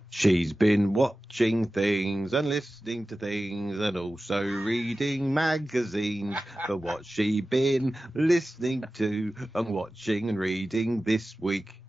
She's been watching things and listening to things and also reading magazines. But what she been listening to and watching and reading this week?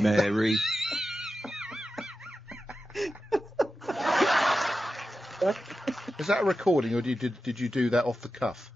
Mary. Is that a recording, or did did, did you do that off the cuff?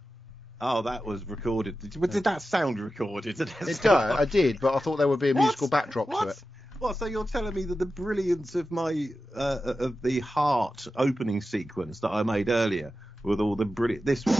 Oh, that was recorded. Did, you- did that sound recorded? Did that It sound- did. I did, but I thought there would be a What? musical backdrop What? to it. What? So you're telling me that the brilliance of my uh, of the heart opening sequence that I made earlier with all the brilliant this one.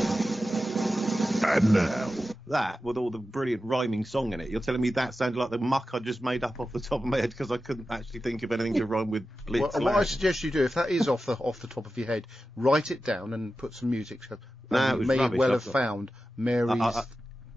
And now, that with all the brilliant rhyming song in it. You're telling me that sounded like the muck I just made up off the top of my head because I couldn't actually think of anything to rhyme with Well, Blitz. what I suggest you do, if that is off the off the top of your head, write it down and put some music. So No, you may rubbish. well have found Mary's I-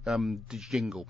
um, jingle.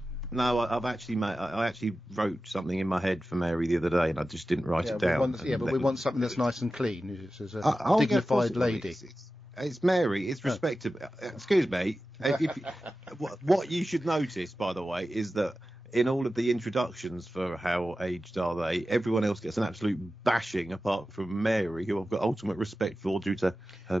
No, I, I've actually made, I actually wrote something in my head for Mary the other day, and I just didn't write yeah, it down. want, yeah, but we want something that's nice and clean. It's, a Uh, oh, yeah, dignified lady. It's, it's, it's Mary. It's oh. respectable. Uh, excuse me. Uh, if, if, what, what you should notice, by the way, is that in all of the introductions for how aged are they, everyone else gets an absolute bashing apart from Mary, who I've got ultimate respect for due to her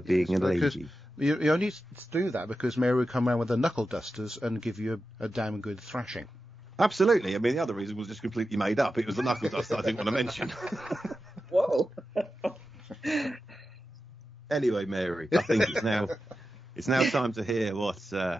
being a lady. you, you only do that because Mary would come around with the knuckle dusters and give you a, a damn good thrashing. Absolutely. I mean, the other reason was just completely made up. It was the knuckle dust that I didn't want to mention. Whoa. Anyway, Mary, I think it's now it's now time to hear what uh,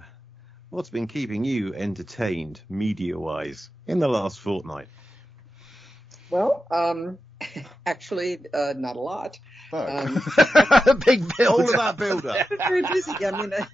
what's been keeping you entertained media-wise in the last fortnight. Well, um, actually, uh, not a lot. Um, Big build. That build-up. very busy. I mean, uh,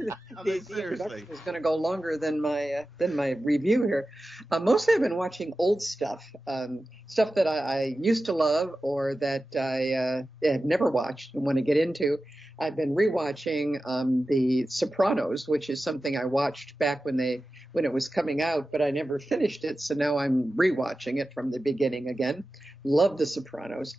the, the introduction is going to go longer than my uh, than my review here. Uh, mostly, I've been watching old stuff, um, stuff that I, I used to love or that I uh, have never watched and want to get into. I've been rewatching um, The Sopranos, which is something I watched back when they when it was coming out, but I never finished it. So now I'm rewatching it from the beginning again. Love The Sopranos.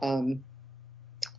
Um,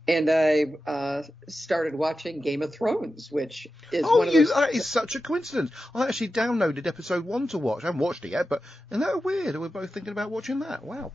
and I uh, started watching Game of Thrones, which is Oh, one of you, those. that is such a coincidence. I actually downloaded episode one to watch. I haven't watched it yet, but isn't that weird? We're both thinking about watching that. Wow.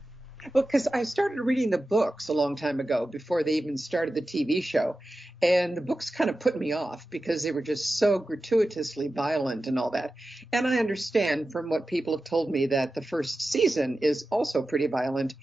Well, because I started reading the books a long time ago before they even started the TV show. And the books kind of put me off because they were just so gratuitously violent and all that. And I understand from what people have told me that the first season is also pretty violent,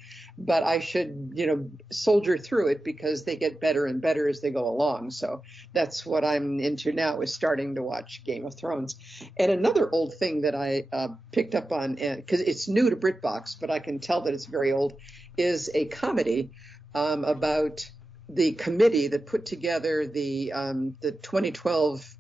but I should, you know, soldier through it because they get better and better as they go along. So that's what I'm into now is starting to watch Game of Thrones. And another old thing that I uh, picked up on, because it's new to BritBox, but I can tell that it's very old, is a comedy um, about the committee that put together the um, the 2012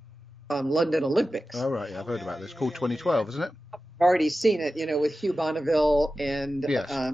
um, London Olympics. All right, yeah, I've heard about this. Called 2012, isn't it? I've already seen it, you know, with Hugh Bonneville and Yes. uh,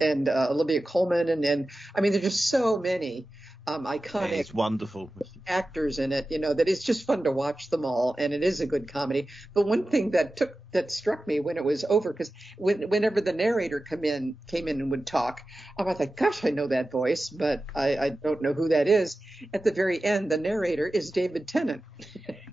and uh, Olivia Colman, and and I mean, there's just so many um, iconic It's wonderful. actors in it, you know, that it's just fun to watch them all, and it is a good comedy. But one thing that took that struck me when it was over, because when, whenever the narrator come in came in and would talk, I thought, "Gosh, I know that voice," but I, I don't know who that is. At the very end, the narrator is David Tennant.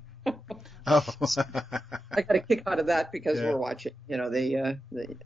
Oh. I got a kick out of that because Yeah. we're watching, you know, the uh, the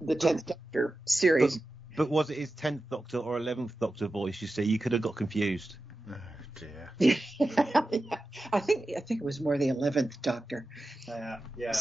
the Tenth Doctor series. But was it his tenth Doctor or eleventh Doctor voice? You see, you could have got confused. Oh dear. yeah, I think I think it was more the eleventh Doctor. Yeah, yeah.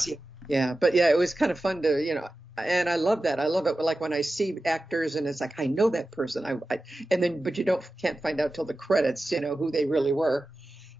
Yeah, but yeah, it was kind of fun to you know, and I love that. I love it like when I see actors and it's like I know that person. I, I and then but you don't can't find out till the credits, you know, who they really were.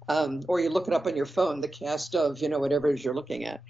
Um, or you look it up on your phone, the cast of you know whatever it is you're looking at.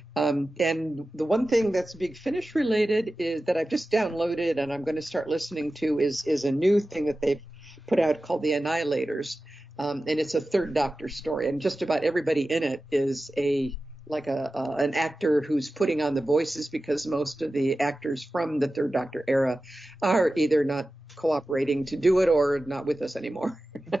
Um, and the one thing that's Big Finish related is that I've just downloaded and I'm going to start listening to is is a new thing that they've put out called the Annihilators, um, and it's a Third Doctor story, and just about everybody in it is a like a, a an actor who's putting on the voices because most of the actors from the Third Doctor era are either not cooperating to do it or not with us anymore.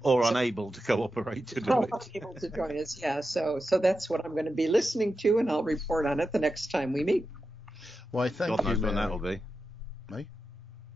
Or unable to cooperate to do it. able to join us, yeah. So so that's what I'm going to be listening to, and I'll report on it the next time we meet. Why, thank God you, knows when uh, that'll be. Me?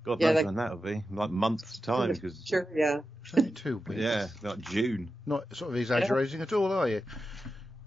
God Yeah, knows like- when that'll be. Like months time because Sure, yeah. It's only two weeks. yeah, like June. Not sort of exaggerating at all, are you?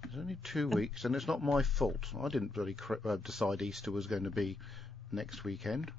It's only two weeks, and it's not my fault. I didn't bloody uh, decide Easter was going to be next weekend.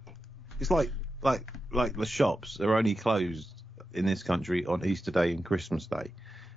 It's like like like the shops. They're only closed in this country on Easter Day and Christmas Day.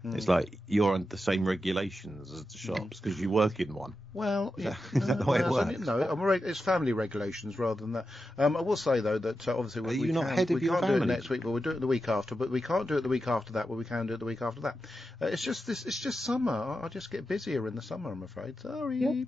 It's Mm. like you're on the same regulations as the shops because you work in one. Well, Is that- is that the way it no, it's works? No, I'm reg- it's family regulations rather than that. Um, I will say though that uh, obviously we, Are we not can, head of we your can't do it next week, but we'll do it the week after. But we can't do it the week after that, but we can do it the week after that. Uh, it's just this. It's just summer. I, I just get busier in the summer. I'm afraid. Sorry.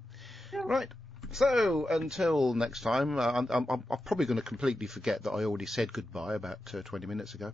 Right. So until next time, uh, I'm, I'm, I'm probably going to completely forget that I already said goodbye about uh, 20 minutes ago.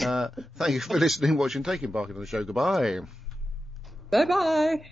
Uh, thank you for listening, watching, taking part in the show. Goodbye. Bye bye.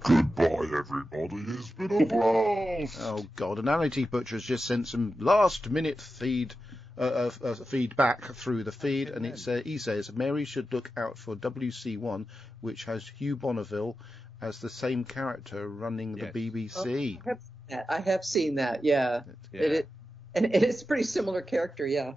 Goodbye, everybody. It's been a blast. Oh God! And Alan T. Butcher has just sent some last-minute feed. Uh, uh, uh, feedback through the feed, and it's, uh, he says Mary should look out for WC1, which has Hugh Bonneville as the same character running Yes. the BBC. I have seen that. I have seen that. Yeah. Yeah. It, it, and it is a pretty similar character. Yeah.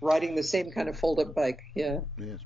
Riding the same kind of fold-up bike. Yeah. Yes.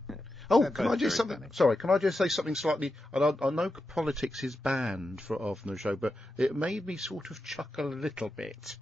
Oh, They're can I both just something? funny. Sorry, can I just say something slightly? And I, I know politics is banned for often the show, but it made me sort of chuckle a little bit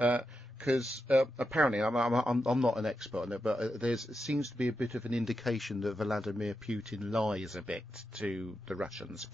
uh, because uh, apparently I'm, I'm I'm not an expert on it, but there seems to be a bit of an indication that Vladimir Putin lies a bit to the Russians.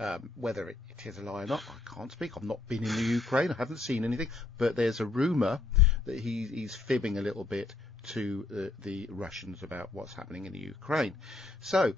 Um, whether it, is a lie or not, I can't speak. I've not been in the Ukraine. I haven't seen anything, but there's a rumor that he, he's fibbing a little bit to uh, the Russians about what's happening in the Ukraine. So,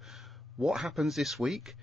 what happens this week?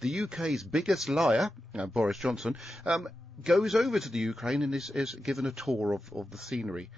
The UK's biggest liar, uh, Boris Johnson, um, goes over to the Ukraine and is, is given a tour of, of the scenery.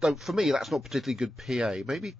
Though for me, that's not particularly good PA. Maybe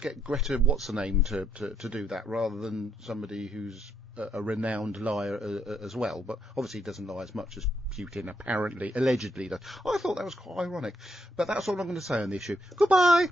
get Greta, what's her name, to, to, to do that rather than somebody who's a, a renowned liar uh, uh, as well. But obviously, he doesn't lie as much as Putin apparently, allegedly does. I thought that was quite ironic. But that's all I'm going to say on the issue. Goodbye.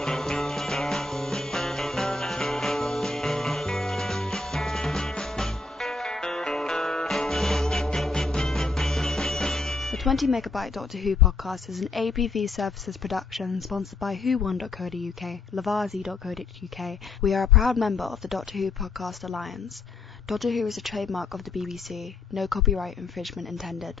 Megabyte Doctor Who podcast is an APV Services production sponsored by who1.co.uk, lavazi.co.uk. We are a proud member of the Doctor Who Podcast Alliance. Doctor Who is a trademark of the BBC. No copyright infringement intended.